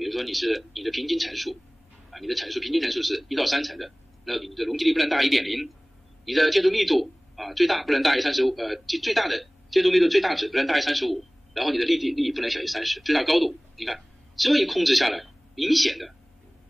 比如说你是你的平均层数啊，你的层数平均层数是一到三层的，那你的容积率不能大一点零，你的建筑密度啊最大不能大于三十五，呃最最大的建筑密度最大值不能大于三十五，然后你的立地率不能小于三十，最大高度你看这一控制下来，明显的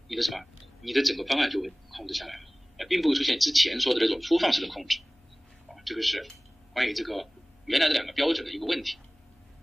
你的什么？你的整个方案就会控制下来了，并不会出现之前说的那种粗放式的控制，啊，这个是关于这个原来的两个标准的一个问题。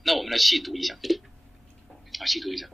那我们来细读一下，啊，细读一下。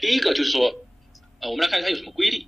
第一个就是说，呃，我们来看它有什么规律。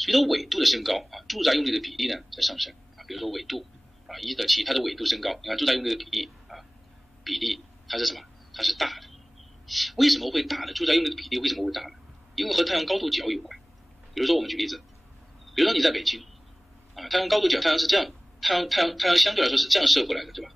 随着纬度的升高，啊，住宅用地的比例呢在上升，啊，比如说纬度，啊，一到七，它的纬度升高，你看住宅用地的比例，啊，比例它是什么？它是大的。为什么会大呢？住宅用地的比例为什么会大呢？因为和太阳高度角有关。比如说，我们举例子，比如说你在北京，啊，太阳高度角，太阳是这样，太阳太阳太阳相对来说是这样射过来的，对吧？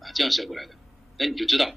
啊，这样射过来的，那你就知道，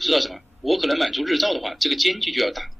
知道什么？我可能满足日照的话，这个间距就要大，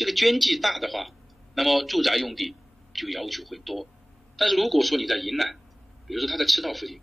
这个间距大的话，那么住宅用地就要求会多。但是如果说你在云南，比如说他在赤道附近，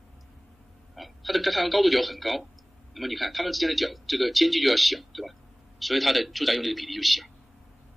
啊，它的太阳高度角很高，那么你看它们之间的角这个间距就要小，对吧？所以它的住宅用地的比例就小。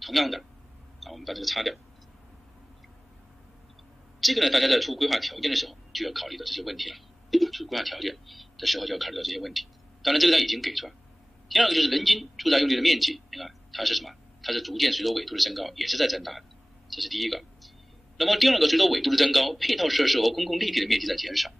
同样的，啊，我们把这个擦掉。这个呢，大家在出规划条件的时候就要考虑到这些问题了。出规划条件的时候就要考虑到这些问题。当然，这个呢已经给出来。第二个就是人均住宅用地的面积，你看它是什么？它是逐渐随着纬度的升高也是在增大的，这是第一个。那么第二个，随着纬度的增高，配套设施和公共立体的面积在减少。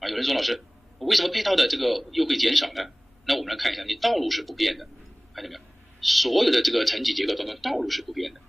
啊，有人说老师，为什么配套的这个又会减少呢？那我们来看一下，你道路是不变的，看见没有？所有的这个层级结构当中，道路是不变的。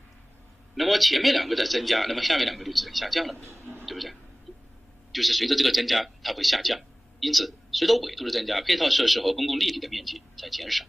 那么前面两个在增加，那么下面两个就只能下降了，对不对？就是随着这个增加，它会下降。因此，随着纬度的增加，配套设施和公共立体的面积在减少。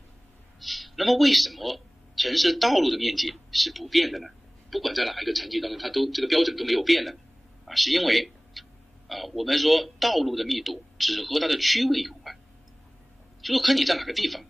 那么，为什么城市道路的面积是不变的呢？不管在哪一个层级当中，它都这个标准都没有变的啊？是因为啊，我们说道路的密度只和它的区位有关，就说和你在哪个地方，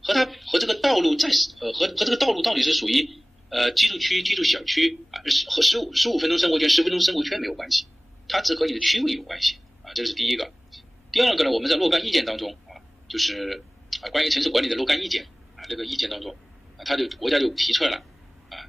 和它和这个道路在呃和和这个道路到底是属于呃居住区、居住小区啊，和十五十五分钟生活圈、十分钟生活圈没有关系，它只和你的区位有关系啊，这是第一个。第二个呢，我们在若干意见当中啊，就是啊关于城市管理的若干意见啊，这个意见当中啊，他就国家就提出来了啊，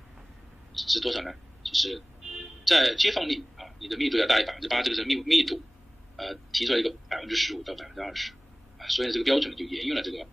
是多少呢？就是在街坊率啊，你的密度要大于百分之八，这个是密密度，呃，提出来一个百分之十五到百分之二十啊，所以这个标准就沿用了这个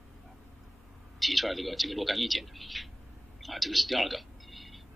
提出来这个这个若干意见啊，这个是第二个。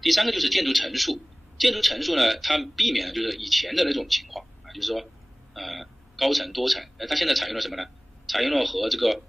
第三个就是建筑层数，建筑层数呢，它避免了就是以前的那种情况啊，就是说呃。高层多层，哎，它现在采用了什么呢？采用了和这个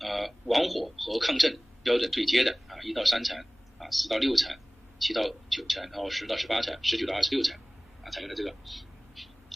呃防火和抗震标准对接的，一到三层啊，四到六层，七到九层，然后十到十八层，十九到二十六层啊，采用了这个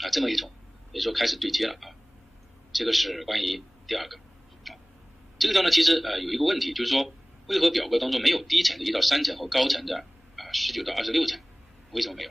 啊这么一种，也就说开始对接了啊。这个是关于第二个啊。这个地方呢，其实呃有一个问题，就是说为何表格当中没有低层的一到三层和高层的啊十九到二十六层？为什么没有？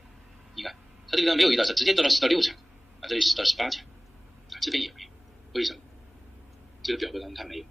你看它这个地方没有一到三，直接到了四到六层啊，这里十到十八层。啊这边也没有，为什么？这个表格当中它没有，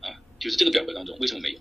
啊，就是这个表格当中为什么没有？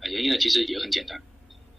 啊，原因呢其实也很简单，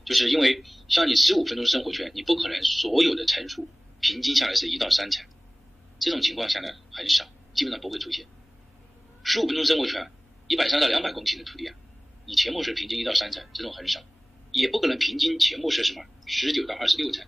就是因为像你十五分钟生活圈，你不可能所有的层数平均下来是一到三层，这种情况下呢很少，基本上不会出现。十五分钟生活圈，一百三到两百公顷的土地啊，你前后是平均一到三层，这种很少，也不可能平均前后是什么十九到二十六层。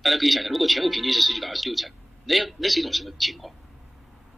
大家可以想象，如果全部平均是十九到二十六层，那那是一种什么情况？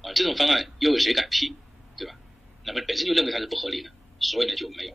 啊，这种方案又有谁敢批，那么本身就认为它是不合理的，所以呢就没有。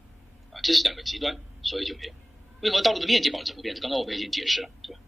啊，这是两个极端，所以就没有。为何道路的面积保持不变？刚刚我们已经解释了，对吧？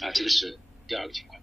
啊，这个是第二个情况。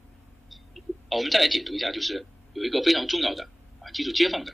啊，我们再来解读一下，就是有一个非常重要的啊，记住街坊的。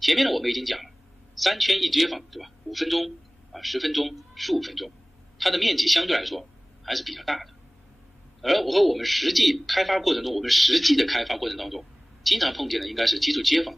前面呢我们已经讲了，三圈一街坊，对吧？五分钟啊，十分钟，十五分钟，它的面积相对来说还是比较大的。而我和我们实际开发过程中，我们实际的开发过程当中，经常碰见的应该是基础街坊，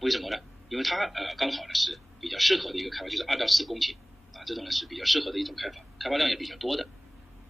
为什么呢？因为它呃刚好呢是比较适合的一个开发，就是二到四公顷啊，这种呢是比较适合的一种开发，开发量也比较多的。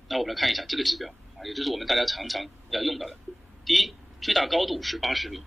那我们来看一下这个指标啊，也就是我们大家常常要用到的。第一，最大高度是八十米，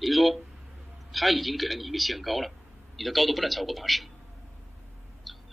也就是说，它已经给了你一个限高了，你的高度不能超过八十米。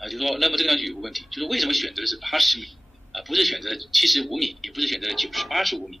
啊，就说，那么这个地方就有个问题，就是为什么选择的是八十米？啊，不是选择七十五米，也不是选择九十八十五米，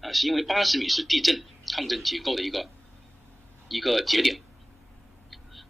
啊，是因为八十米是地震抗震结构的一个一个节点，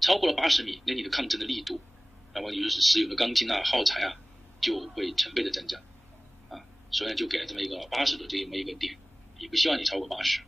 超过了八十米，那你的抗震的力度，那么也就是使用的钢筋啊、耗材啊，就会成倍的增加，啊，所以呢就给了这么一个八十的这么一个点，也不希望你超过八十，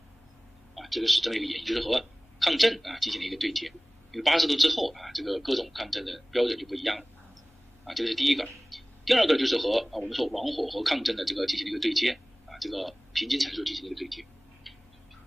啊，这个是这么一个原因，就是和抗震啊进行了一个对接，因为八十度之后啊，这个各种抗震的标准就不一样了，啊，这个是第一个。第二个就是和啊我们说防火和抗震的这个进行了一个对接啊，这个平均层数进行了一个对接。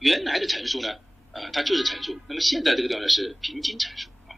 原来的层数呢，啊它就是层数，那么现在这个地方呢是平均层数啊，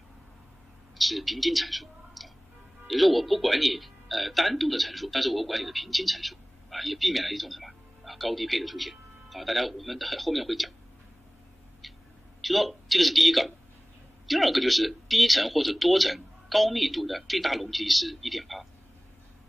是平均层数啊，也就是说我不管你呃单独的层数，但是我管你的平均层数啊，也避免了一种什么啊高低配的出现啊，大家我们后面会讲，就说这个是第一个，第二个就是低层或者多层高密度的最大容积是一点八，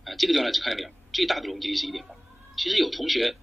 啊，这个地方呢，看到没有？最大的容积是一点八。其实有同学，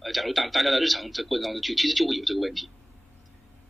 呃，假如大大家在日常这过程当中去，其实就会有这个问题，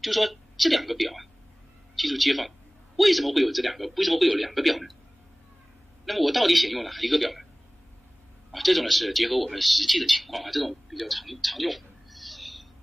就说这两个表啊，记住街坊，为什么会有这两个？为什么会有两个表呢？那么我到底选用哪一个表呢？啊，这种呢是结合我们实际的情况啊，这种比较常常用，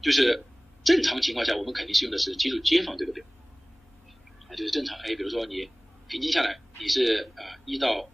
就是正常情况下我们肯定是用的是记住街坊这个表，啊，就是正常。哎，比如说你平均下来你是啊一到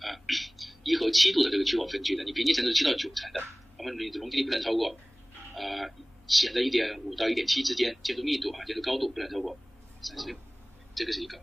啊一和七度的这个气候分区的，你平均程度七到九成的，那么你的容积率不能超过啊显的一点五到一点七之间，建筑密度啊建筑高度不能超过三十六，这个是一个。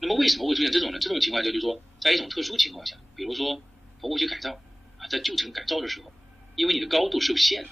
那么为什么会出现这种呢？这种情况下就是说，在一种特殊情况下，比如说棚户区改造啊，在旧城改造的时候，因为你的高度受限，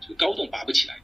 这个高度拔不起来，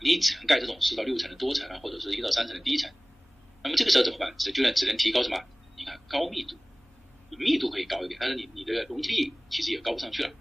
你只能盖这种四到六层的多层啊，或者是一到三层的低层。那么这个时候怎么办？只就能只能提高什么？你看高密度，密度可以高一点，但是你你的容积率其实也高不上去了，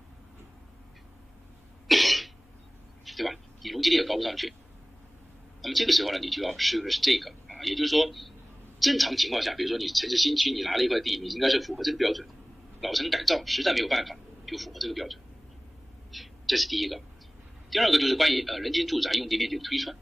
对吧？你容积率也高不上去。那么这个时候呢，你就要适用的是这个啊，也就是说。正常情况下，比如说你城市新区，你拿了一块地，你应该是符合这个标准。老城改造实在没有办法，就符合这个标准。这是第一个。第二个就是关于呃人均住宅用地面积的推算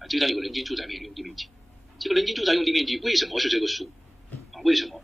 啊，这张有个人均住宅面用地面积。这个人均住宅用地面积为什么是这个数啊？为什么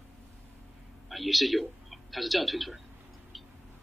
啊？也是有，它是这样推出来的。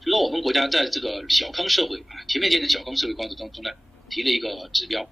就说我们国家在这个小康社会啊，全面建成小康社会过程当中呢，提了一个指标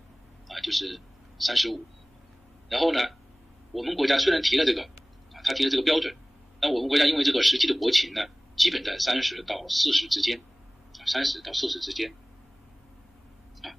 啊，就是三十五，然后呢。我们国家虽然提了这个，啊，他提了这个标准，那我们国家因为这个实际的国情呢，基本在三十到四十之间，啊，三十到四十之间，啊，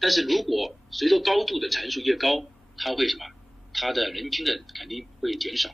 但是如果随着高度的层数越高，它会什么？它的人均的肯定会减少，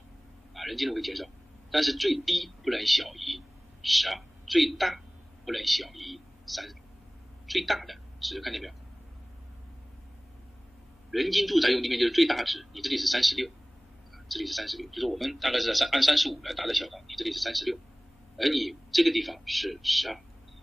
啊，人均的会减少，但是最低不能小于十二，最大不能小于三，最大的是看见没有？人均住宅用地面积的最大值，你这里是三十六，啊，这里是三十六，就是我们大概是三按三十五来达的小康，你这里是三十六，而你这个地方是十二，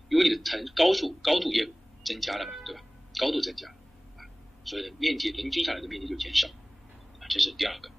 因为你的层高数高度也增加了嘛，对吧？高度增加，啊，所以面积人均下来的面积就减少，啊，这是第二个，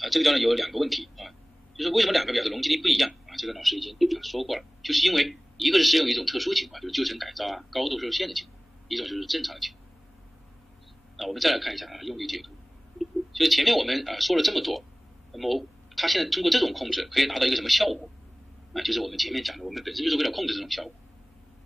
啊，这个地方有两个问题啊，就是为什么两个表示容积率不一样？这个老师已经说过了，就是因为一个是适用一种特殊情况，就是旧城改造啊，高度受限的情况，一种就是正常的情况。那我们再来看一下啊，用地解读。就是前面我们啊说了这么多，那么它现在通过这种控制可以达到一个什么效果？啊，就是我们前面讲的，我们本身就是为了控制这种效果。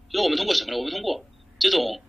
就是我们通过什么呢？我们通过这种，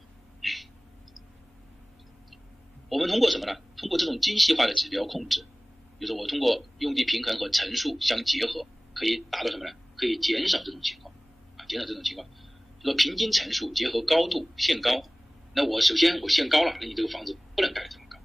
我们通过什么呢？通过这种精细化的指标控制，就是我通过用地平衡和层数相结合，可以达到什么呢？可以减少这种情况，啊，减少这种情况。就说平均层数结合高度限高。那我首先我限高了，那你这个房子不能盖这么高。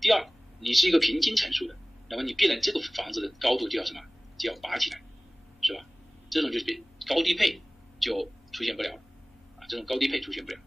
第二，你是一个平均层数的，那么你必然这个房子的高度就要什么，就要拔起来，是吧？这种就是高低配就出现不了，啊，这种高低配出现不了。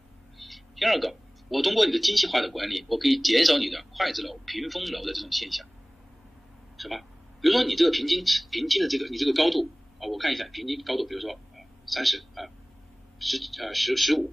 第二个，我通过你的精细化的管理，我可以减少你的筷子楼、屏风楼的这种现象，是吧？比如说你这个平均平均的这个你这个高度啊，我看一下平均高度，比如说啊三十啊十啊十十五，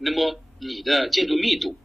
那么。你的建筑密度，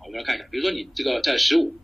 我们来看一下，比如说你这个在十五，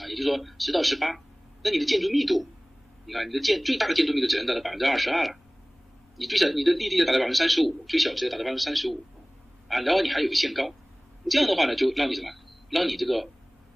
啊，也就是说十到十八，那你的建筑密度，你看你的建最大的建筑密度只能达到百分之二十二了，你最小你的地地要达到百分之三十五，最小只要达到百分之三十五，啊，然后你还有个限高，这样的话呢，就让你什么，让你这个，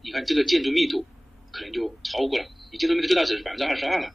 你看这个建筑密度可能就超过了，你建筑密度最大值是百分之二十二了，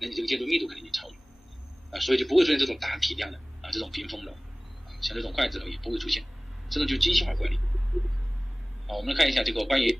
那你这个建筑密度肯定就超了，啊，所以就不会出现这种大体量的啊这种屏风楼，啊，像这种筷子楼也不会出现。这种就精细化管理。好，我们来看一下这个关于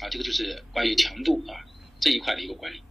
啊，这个就是关于强度啊这一块的一个管理。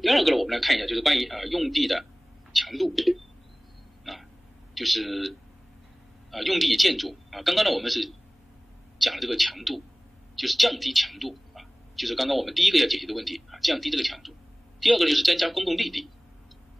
第二个呢，我们来看一下，就是关于啊用地的强度啊，就是啊用地建筑啊。刚刚呢，我们是讲了这个强度，就是降低强度，就是刚刚我们第一个要解决的问题啊，降低这个强度。第二个就是增加公共绿地，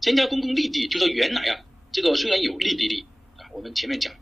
增加公共绿地，就说原来啊，这个虽然有绿地力啊，我们前面讲。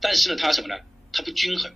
但是呢，它什么呢？它不均衡，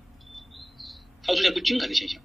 它出现不均衡的现象。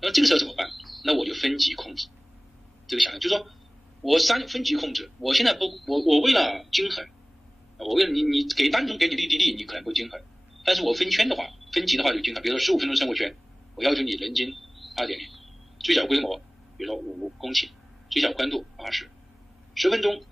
那么这个时候怎么办？那我就分级控制。这个想，就是说我三分级控制。我现在不，我我为了均衡，我为了你，你给单纯给你绿地力，你可能不均衡。但是我分圈的话，分级的话就均衡。比如说十五分钟生活圈，我要求你人均二点零，最小规模，比如说五公顷，最小宽度八十，十分钟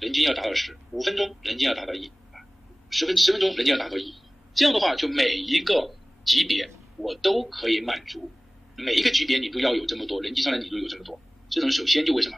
人均要达到十，五分钟人均要达到一啊，十分十分钟人均要达到一，这样的话就每一个级别我都可以满足，每一个级别你都要有这么多，人均上来你都有这么多，这种首先就为什么？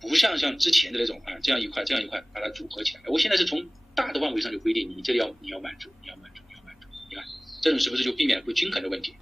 不像像之前的那种啊，这样一块这样一块把它组合起来，我现在是从大的范围上就规定你这里要你要满足，你要满足，你要满足，你看这种是不是就避免了不均衡的问题？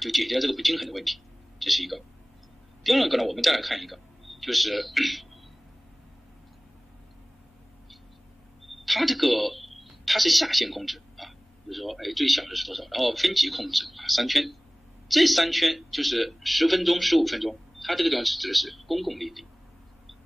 就解决了这个不均衡的问题，这是一个。第二个呢，我们再来看一个，就是 它这个它是下限控制啊，比如说哎最小的是多少，然后分级控制啊三圈，这三圈就是十分钟、十五分钟。它这个地方是指的是公共绿地，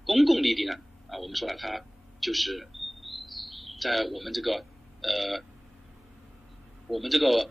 公共绿地呢，啊，我们说了，它就是在我们这个呃，我们这个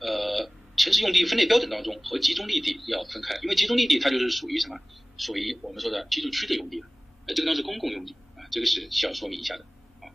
呃城市用地分类标准当中和集中绿地要分开，因为集中绿地它就是属于什么？属于我们说的居住区的用地了，呃，这个当是公共用地啊，这个是需要说明一下的啊，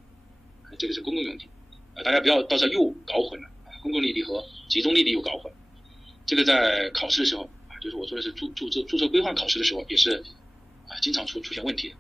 这个是公共用地啊，大家不要到时候又搞混了啊，公共绿地和集中绿地又搞混，这个在考试的时候啊。就是我说的是注注册注册规划考试的时候，也是啊经常出出现问题的。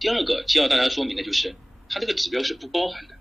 第二个需要大家说明的就是，它这个指标是不包含的，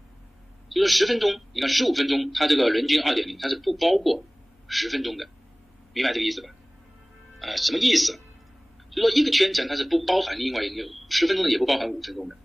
就是十分钟，你看十五分钟，它这个人均二点零，它是不包括十分钟的，明白这个意思吧？啊，什么意思？就说一个圈层它是不包含另外一个十分钟的，也不包含五分钟的，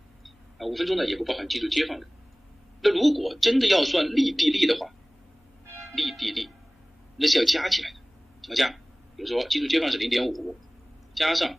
啊，五分钟的也不包含居住街坊的。那如果真的要算立地利的话，立地利那是要加起来的。怎么加？比如说，居住街坊是零点五，加上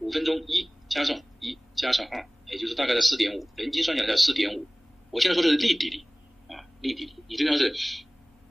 五分钟一，加上一，加上二，也就是大概在四点五，人均算下来在四点五。我现在说的是立地率啊，立地率。你这个是，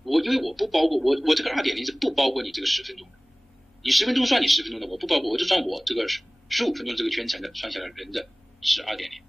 我因为我不包括我我这个二点零是不包括你这个十分钟的，你十分钟算你十分钟的，我不包括，我就算我这个十十五分钟这个圈层的算下来人的是二点零。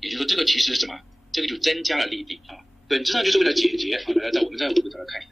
也就是说，这个其实是什么？这个就增加了利地啊，本质上就是为了解决。好，大家再我们再回头来看一下。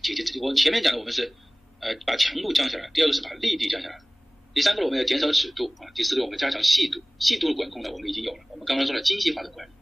解决这我前面讲的，我们是，呃，把强度降下来；第二个是把力地降下来；第三个我们要减少尺度啊；第四个我们加强细度。细度的管控呢，我们已经有了。我们刚刚说了精细化的管理，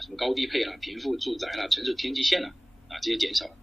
什么高低配啦、贫富住宅啦、城市天际线啦，啊，这些减少了。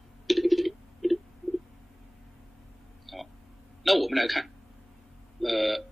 好，那我们来看，呃，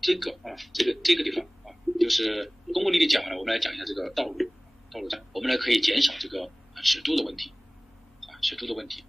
这个啊，这个这个地方啊，就是公共绿地讲完了，我们来讲一下这个道路道路站，我们来可以减少这个尺度的问题。啊尺度的问题，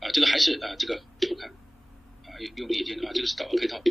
啊，这个还是啊，这个我看，啊，用用力点啊，这个是导入配套啊。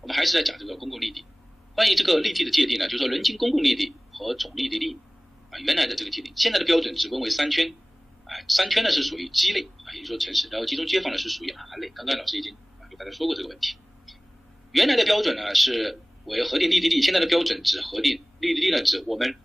我们还是在讲这个公共绿地。关于这个绿地的界定呢，就是说人均公共绿地和总绿地率啊，原来的这个界定，现在的标准只分为三圈，哎，三圈呢是属于基类啊，也就是说城市，然后集中街坊呢是属于 R 类。刚刚老师已经啊给大家说过这个问题。原来的标准呢是为核定绿地率，现在的标准只核定绿地率呢，指我们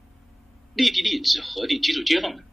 绿地率只核定居住街坊的。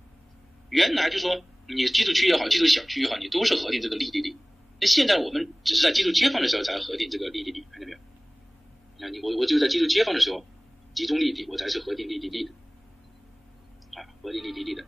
原来就说。你居住区也好，居住小区也好，你都是核定这个立地率。那现在我们只是在居住街坊的时候才核定这个立地率，看见没有？那你我我只有在居住街坊的时候，集中立地我才是核定立地率的，啊，核定立地率的。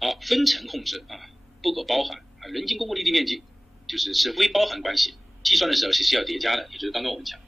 好，分层控制啊，不可包含啊，人均公共绿地面积就是是非包含关系，计算的时候是需要叠加的，也就是刚刚我们讲，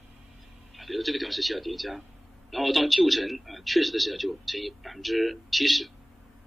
啊，比如这个地方是需要叠加，然后当旧城啊确实的时候就乘以百分之七十。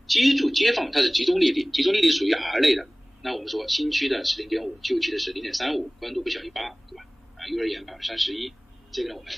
居住街坊它是集中绿地，集中绿地属于 R 类的。那我们说新区的是零点五，旧区的是零点三五，宽度不小于八，对吧？啊，幼儿园百分之三十一，这个呢我们。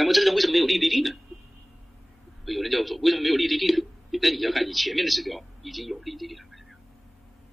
那么这个人为什么没有立地率呢？有人叫我说为什么没有立地率呢？那你要看你前面的指标已经有立地率了，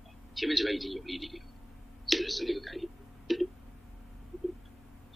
啊，前面指标已经有立地率了，这个是这个概念。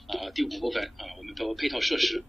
啊，第五部分啊，我们说配套设施。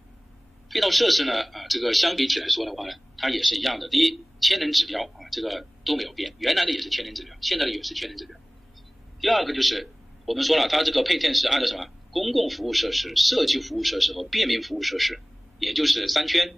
配套设施呢，啊，这个相比起来说的话呢，它也是一样的。第一。千能指标啊，这个都没有变，原来的也是千能指标，现在的也是千能指标。第二个就是我们说了，它这个配件是按照什么？公共服务设施、社区服务设施和便民服务设施，也就是三圈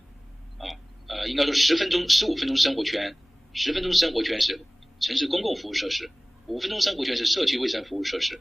啊，呃，应该说十分钟、十五分钟生活圈，十分钟生活圈是城市公共服务设施，五分钟生活圈是社区卫生服务设施，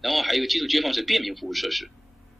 然后还有一个居住街坊是便民服务设施。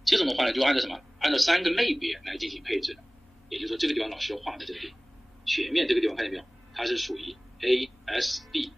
这种的话呢，就按照什么？按照三个类别来进行配置的，也就是说这个地方老师画的这个地方。前面这个地方看见没有？它是属于 A、S、B，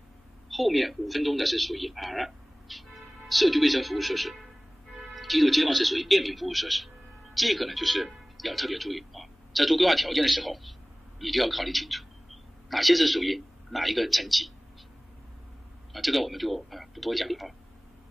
后面五分钟的是属于 R，社区卫生服务设施，居住街坊是属于便民服务设施。这个呢，就是要特别注意啊，在做规划条件的时候，你就要考虑清楚哪些是属于哪一个层级啊。这个我们就啊不多讲了啊。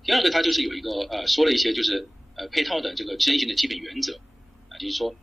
第二个，它就是有一个呃说了一些就是呃配套的这个执行的基本原则啊，就是说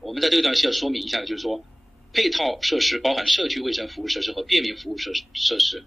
我们在这个地方需要说明一下，就是说配套设施包含社区卫生服务设施和便民服务设设施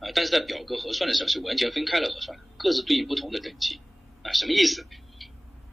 啊，但是在表格核算的时候是完全分开了核算的，各自对应不同的等级啊，什么意思？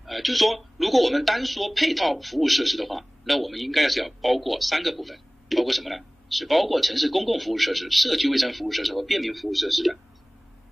呃，就是说如果我们单说配套服务设施的话，那我们应该是要包括三个部分，包括什么呢？是包括城市公共服务设施、社区卫生服务设施和便民服务设施的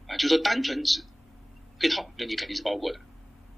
啊，就说单纯指。配套，那你肯定是包括的。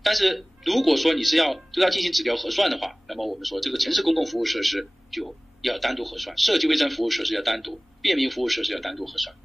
但是如果说你是要对它进行指标核算的话，那么我们说这个城市公共服务设施就要单独核算，社区卫生服务设施要单独，便民服务设施要单独核算。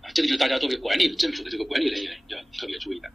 啊，这个就是大家作为管理政府的这个管理人员要特别注意的。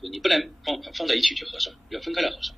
你不能放放在一起去核算，要分开来核算。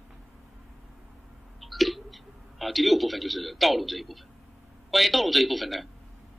啊，第六部分就是道路这一部分。关于道路这一部分呢，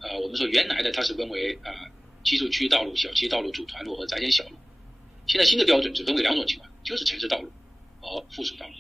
呃，我们说原来的它是分为啊。居住区道路、小区道路、组团路和窄点小路，现在新的标准只分为两种情况，就是城市道路和附属道路。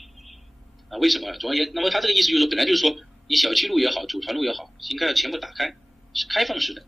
啊，为什么？总而言之，那么他这个意思就是说，本来就是说，你小区路也好，组团路也好，应该要全部打开，是开放式的。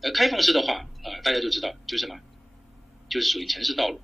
而，开放式的话，啊，大家就知道就是什么，就是属于城市道路。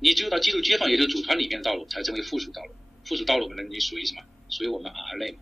你只有到基础街坊，也就是组团里面的道路，才称为附属道路。附属道路呢，你属于什么？属于我们 R 类？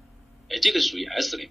哎，这个属于 S 类，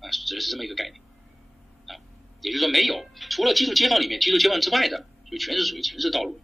啊，指的是这么一个概念。啊也就是说，没有除了基础街坊里面基础街坊之外的，就全是属于城市道路。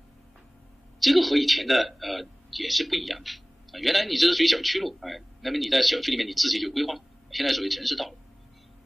这个和以前的呃也是不一样的啊。原来你这是属于小区路，哎，那么你在小区里面你自己就规划，现在属于城市道路。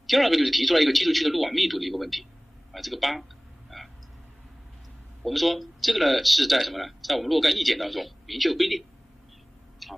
第二个就是提出来一个基础区的路网密度的一个问题啊，这个八，我们说这个呢是在什么呢？在我们若干意见当中明确规定啊，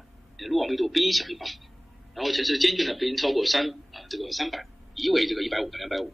路网密度不应小于八，然后城市间距呢不应超过三啊这个三百，一为这个一百五到两百五。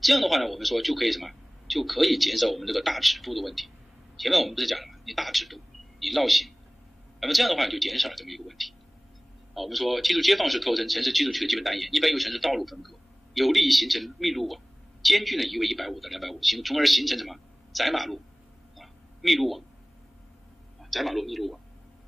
这样的话呢，我们说就可以什么，就可以减少我们这个大尺度的问题。前面我们不是讲了吗？你大尺度，你绕行，那么这样的话就减少了这么一个问题。啊，我们说居住街坊是构成城市居住区的基本单元，一般由城市道路分割，有利于形成密路网，间距呢一为一百五到两百五，形从而形成什么窄马路密路网啊窄马路密路网，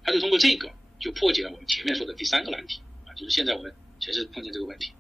它就通过这个就破解了我们前面说的第三个难题啊，就是现在我们城市碰见这个问题。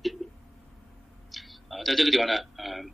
啊，在这个地方呢，嗯，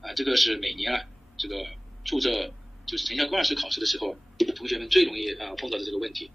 啊，这个是每年啊，这个注册就是城乡规划师考试的时候，同学们最容易啊碰到的这个问题。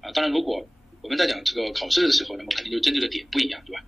啊，当然，如果我们在讲这个考试的时候，那么肯定就针对的点不一样，对吧？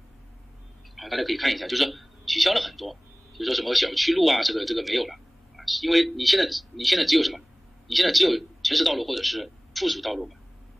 好，大家可以看一下，就是说取消了很多，就说什么小区路啊，这个这个没有了啊，因为你现在你现在只有什么？你现在只有城市道路或者是附属道路嘛，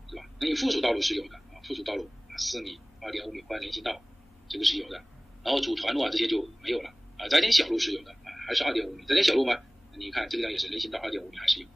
对吧？那你附属道路是有的啊，附属道路啊，四米、二点五米宽人行道，这个是有的。然后组团路啊这些就没有了啊，窄点小路是有的啊，还是二点五米。窄点小路嘛，你看这个地方也是人行道二点五米还是有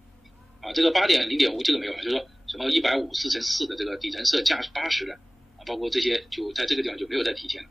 啊。这个八点零点五这个没有了，就是说什么一百五四乘四的这个底层设价是八十的啊，包括这些就在这个地方就没有再体现了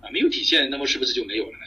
啊，没有体现，那么是不是就没有了呢？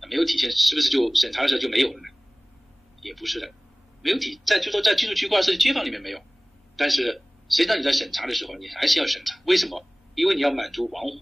啊，没有体现是不是就审查的时候就没有了呢？也不是的，没有体在就说在居住区规划设计街坊里面没有，但是实际上你在审查的时候你还是要审查，为什么？因为你要满足防火。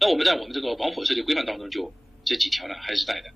那我们在我们这个防火设计规范当中，就这几条呢还是带的。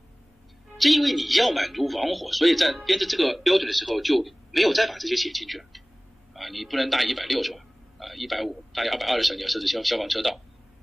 正因为你要满足防火，所以在编制这个标准的时候就没有再把这些写进去了。啊，你不能大于一百六是吧？啊，一百五大于二百二的时候你要设置消消防车道。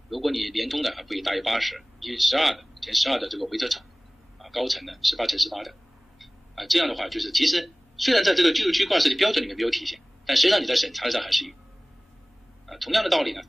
如果你连通的不可以大于八十，一十二的填十二的这个回车场，啊，高层的十八乘十八的，啊，这样的话就是其实虽然在这个居住区规划设计标准里面没有体现，但实际上你在审查的时候还是有。啊，同样的道理呢，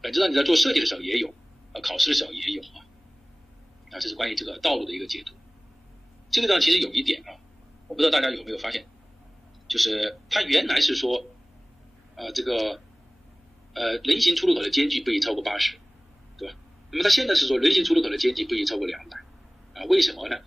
本质上你在做设计的时候也有。啊考试的时候也有啊，啊，这是关于这个道路的一个解读。这个地方其实有一点啊，我不知道大家有没有发现，就是它原来是说，啊，这个，呃，人行出入口的间距不宜超过八十，对吧？那么它现在是说人行出入口的间距不宜超过两百，啊，为什么呢？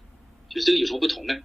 就是这个有什么不同呢？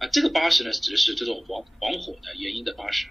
啊，这个八十呢指的是这种防防火的原因的八十，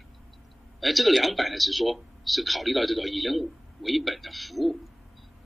而这个两百呢是说是考虑到这个以人为本的服务。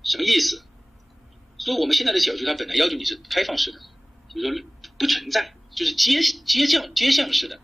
什么意思？所以我们现在的小区，它本来要求你是开放式的，就是说不存在，就是街街巷街巷式的，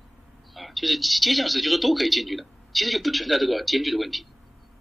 啊，就是街巷式，就是说都可以进去的，其实就不存在这个间距的问题。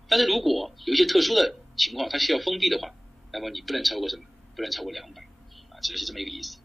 但是如果有一些特殊的情况，它需要封闭的话，那么你不能超过什么？不能超过两百，啊，指的是这么一个意思。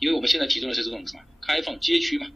因为我们现在提供的是这种什么开放街区嘛，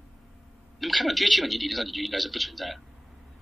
那么开放街区嘛，你理论上你就应该是不存在了。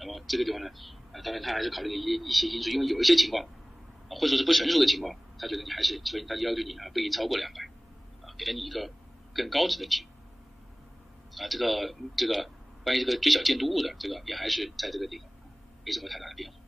那么这个地方呢，啊，当然他还是考虑一一些因素，因为有一些情况。啊或者说是不成熟的情况，他觉得你还是所以他要求你啊不宜超过两百，啊，给了你一个更高值的题啊，这个这个关于这个最小建筑物的这个也还是在这个地方没什么太大的变化。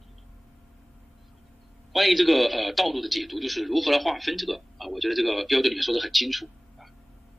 关于这个呃道路的解读，就是如何来划分这个啊，我觉得这个标准里面说的很清楚。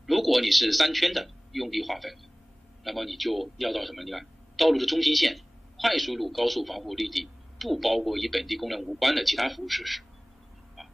如果你是三圈的用地划分，那么你就要到什么？你看道路的中心线、快速路、高速防护绿地不包括与本地功能无关的其他服务设施啊。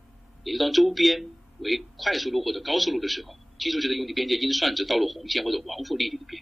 也就当周边为快速路或者高速路的时候。居住区的用地边界应算至道路红线或者王府绿地的边，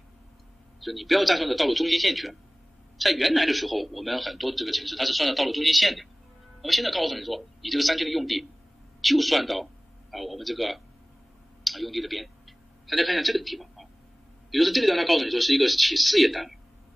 就你不要再算到道路中心线去了。在原来的时候，我们很多这个城市它是算到道路中心线的，那么现在告诉你说，你这个三圈的用地就算到啊我们这个啊用地的边。大家看一下这个地方啊，比如说这个地方它告诉你说是一个企事业单位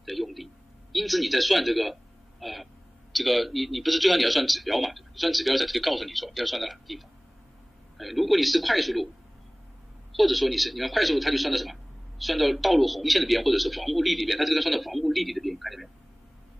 的用地，因此你在算这个呃这个你你不是最好你要算指标嘛？算指标的时候就告诉你说要算到哪个地方。哎，如果你是快速路。或者说你是你看快速路，它就算到什么？算到道路红线的边，或者是防护立地边，它这个算到防护立地的边，看见没有？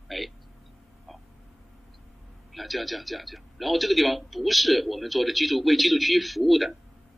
哎，好，你看这样这样这样这样，然后这个地方不是我们做的居住为居住区服务的，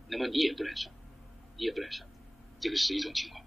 那么你也不能算，你也不能算，这个是一种情况。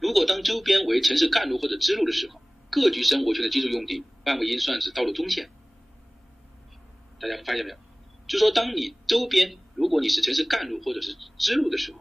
如果当周边为城市干路或者支路的时候，各级生活圈的居住用地范围应算是道路中线。大家发现没有？就说当你周边。如果你是城市干路或者是支路的时候，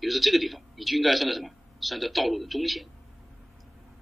比如说这个地方，你就应该算到什么？算到道路的中线。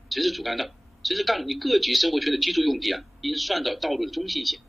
城市主干道、城市干路，你各级生活圈的居住用地啊，应算到道路的中心线。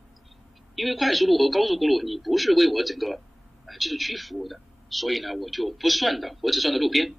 因为快速路和高速公路，你不是为我整个呃居住区服务的，所以呢，我就不算到，我只算到路边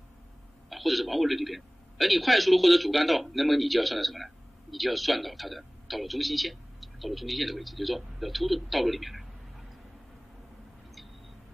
啊，或者是王府绿地边。而你快速路或者主干道，那么你就要算到什么呢？你就要算到它的道路中心线，道路中心线的位置，就是说要突到道路里面来。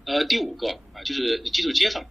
呃，第五个啊，就是你记住街坊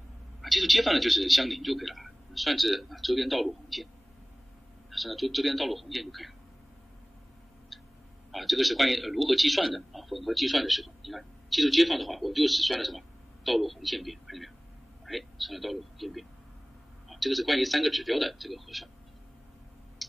啊，记住街坊呢就是相邻就可以了啊，算至啊周边道路红线，算到周周边道路红线就可以了。啊，这个是关于如何计算的啊，混合计算的时候，你看记住街坊的话，我就只算了什么道路红线边，看见没有？哎，成了道路红线边，啊，这个是关于三个指标的这个核算，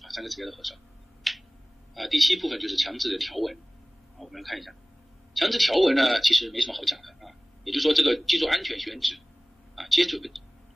啊，三个指标的核算。啊，第七部分就是强制的条文，啊，我们来看一下，强制条文呢，其实没什么好讲的啊。也就是说，这个居住安全选址，啊，接住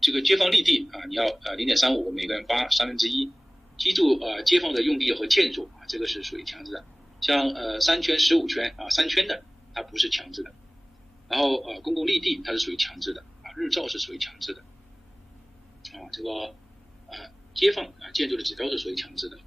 这个街坊立地啊，你要呃零点三五，每个人八三分之一，居住呃街坊的用地和建筑啊，这个是属于强制的。像呃三圈十五圈啊，三圈的它不是强制的。然后呃公共绿地它是属于强制的啊，日照是属于强制的。啊，这个啊街坊啊建筑的指标是属于强制的。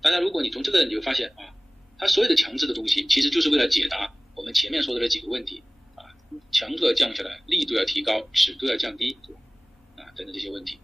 大家如果你从这个你就发现啊，它所有的强制的东西，其实就是为了解答我们前面说的那几个问题啊。强度要降下来，力度要提高，尺度要降低，啊，等等这些问题。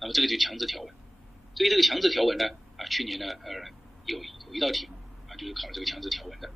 那么这个就强制条文。对于这个强制条文呢，啊，去年呢，呃，有有一道题目啊，就是考了这个强制条文的，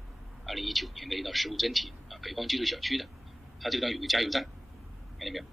二零一九年的一道实务真题，北方居住小区的，它这个地方有个加油站，看见没有？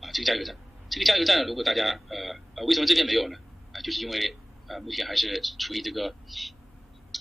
啊，这个加油站，这个加油站如果大家呃呃，为什么这边没有呢？啊，就是因为呃，目前还是处于这个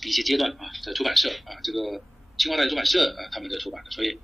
一些阶段啊，在出版社啊，这个清华大学出版社啊，他们在出版的，所以。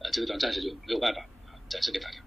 呃，这个段暂时就没有办法啊展示给大家。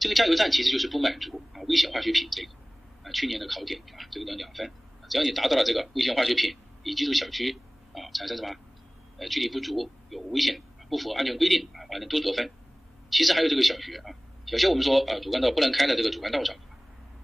这个加油站其实就是不满足啊危险化学品这个啊去年的考点啊这个叫两分，只要你达到了这个危险化学品已居住小区啊产生什么呃距离不足有危险不符合安全规定啊反正都得分。其实还有这个小学啊小学我们说啊主干道不能开在这个主干道上，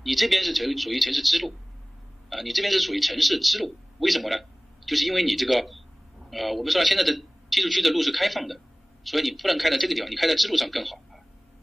你这边是城属于城市支路啊你这边是属于城市支路，为什么呢？就是因为你这个呃我们说现在的居住区的路是开放的。所以你不能开在这个地方，你开在支路上更好啊。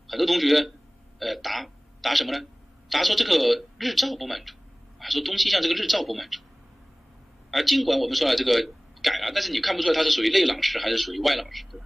很多同学，呃，答答什么呢？答说这个日照不满足，啊，说东西向这个日照不满足。啊，尽管我们说了这个改了，但是你看不出来它是属于内朗式还是属于外朗式，对吧？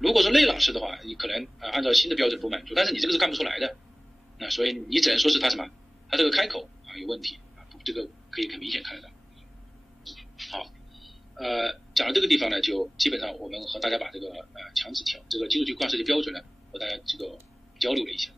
如果说内老师的话，你可能啊按照新的标准不满足，但是你这个是干不出来的，那所以你只能说是它什么？它这个开口啊有问题啊，这个可以很明显看得到。好。呃，讲到这个地方呢，就基本上我们和大家把这个呃强制条这个居住区规划设计标准呢，和大家这个交流了一下。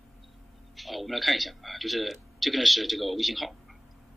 啊，我们来看一下啊，就是这个呢是这个微信号，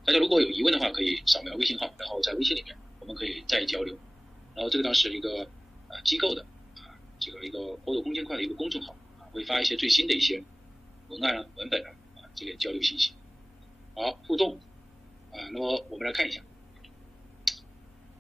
大家如果有疑问的话，可以扫描微信号，然后在微信里面我们可以再交流。然后这个呢是一个呃机构的，这个一个欧斗空间块的一个公众号啊，会发一些最新的一些文案啊、文本啊啊这个交流信息。好，互动啊，那么我们来看一下。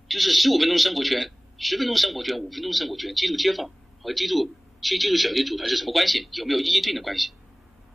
就是十五分钟生活圈、十分钟生活圈、五分钟生活圈，居住街坊和居住区居住小区组团是什么关系？有没有一一对应的关系？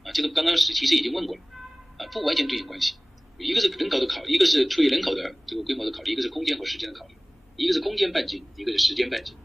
啊，这个刚刚是其实已经问过了，啊，不完全对应关系，一个是人口的考虑，一个是出于人口的这个规模的考虑，一个是空间和时间的考虑，一个是空间半径，一个是时间半径，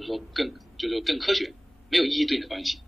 者，说更就是说更科学，没有一一对应的关系。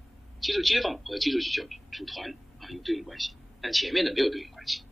基础街坊和基础小组团啊有对应关系，但前面的没有对应关系。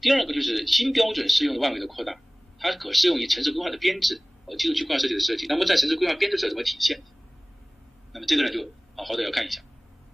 第二个就是新标准适用的范围的扩大，它可适用于城市规划的编制和基础区规划设计的设计。那么在城市规划编制上怎么体现？那么这个呢就好好的要看一下。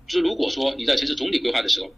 就是如果说你在城市总体规划的时候，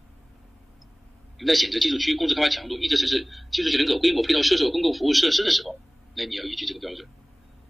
你在选择基础区控制开发强度、抑制城市基础区人口规模、配套设施和公共服务设施的时候，那你要依据这个标准。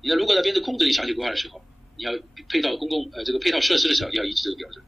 你要如果在编制控制里详细规划的时候，你要配套公共呃这个配套设施的时候要依据这个标准。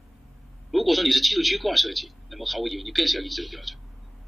如果说你是基础区规划设计，那么毫无疑问你更是要依据这个标准。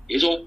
也就说，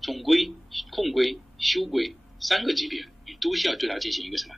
总规、控规、修规三个级别你都需要对它进行一个什么？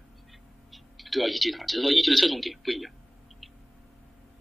都要依据它，只是说依据的侧重点不一样。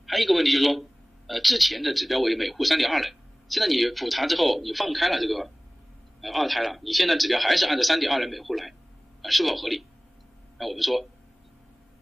还有一个问题就是说，呃，之前的指标为每户三点二人，现在你复查之后你放开了这个呃二胎了，你现在指标还是按照三点二人每户来啊，是否合理？那我们说，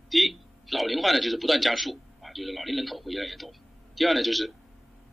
第一。老龄化呢，就是不断加速啊，就是老龄人口会越来越多。第二呢，就是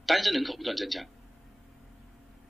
单身人口不断增加，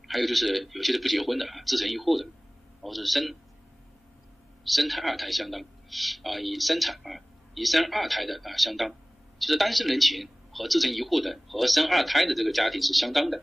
还有就是有些是不结婚的啊，自成一户的，或者是生生胎二胎相当啊，以生产啊，以生二胎的啊相当，就是单身人群和自成一户的和生二胎的这个家庭是相当的。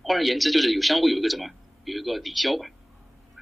换而言之，就是有相互有一个什么，有一个抵消吧，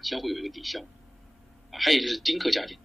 相互有一个抵消啊。还有就是丁克家庭，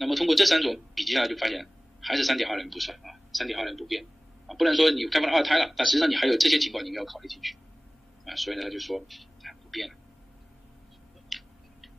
那么通过这三种比较下来就发现。还是三点二人不算啊，三点二人不变啊，不能说你开发了二胎了，但实际上你还有这些情况你要考虑进去啊，所以呢他就说不变了。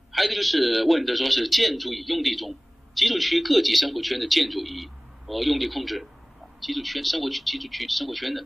还有一个就是问的说是建筑与用地中居住区各级生活圈的建筑与和用地控制啊，居住圈生活区居住区生活圈的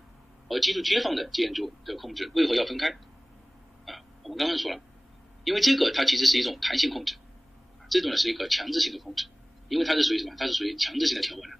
和居住街坊的建筑的控制为何要分开啊？我们刚刚说了，因为这个它其实是一种弹性控制，这种呢是一个强制性的控制。因为它是属于什么？它是属于强制性的条文了，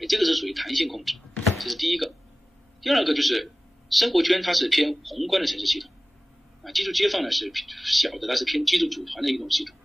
哎，这个是属于弹性控制，这是第一个。第二个就是生活圈，它是偏宏观的城市系统，啊，居住街坊呢是小的，它是偏居住组团的一种系统。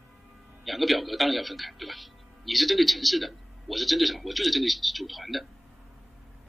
两个表格当然要分开，对吧？你是针对城市的，我是针对什么？我就是针对组团的，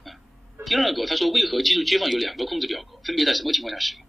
啊。第二个，他说为何居住街坊有两个控制表格，分别在什么情况下使用？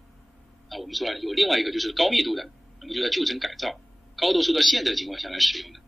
啊，我们说了有另外一个就是高密度的，那么就在旧城改造、高度受到限制的情况下来使用的。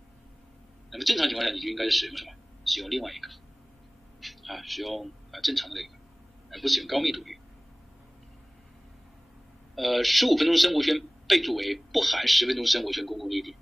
那么正常情况下，你就应该是使用什么？使用另外一个，啊，使用啊正常的那个，而不使用高密度的。呃，十五分钟生活圈备注为不含十分钟生活圈公共绿地，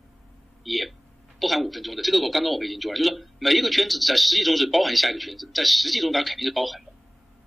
也不含五分钟的。这个我刚刚我们已经说了，就是说每一个圈子在实际中是包含下一个圈子，在实际中它肯定是包含的，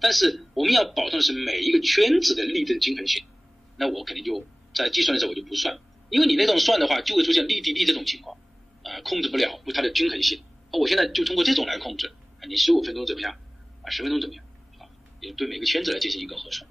但是我们要保证的是每一个圈子的力的均衡性。那我肯定就在计算的时候我就不算，因为你那种算的话，就会出现力地力这种情况。啊，控制不了，不它的均衡性。那我现在就通过这种来控制。啊，你十五分钟怎么样？啊，十分钟怎么样？啊，也对每个圈子来进行一个核算。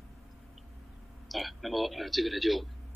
啊，那么呃，这个呢就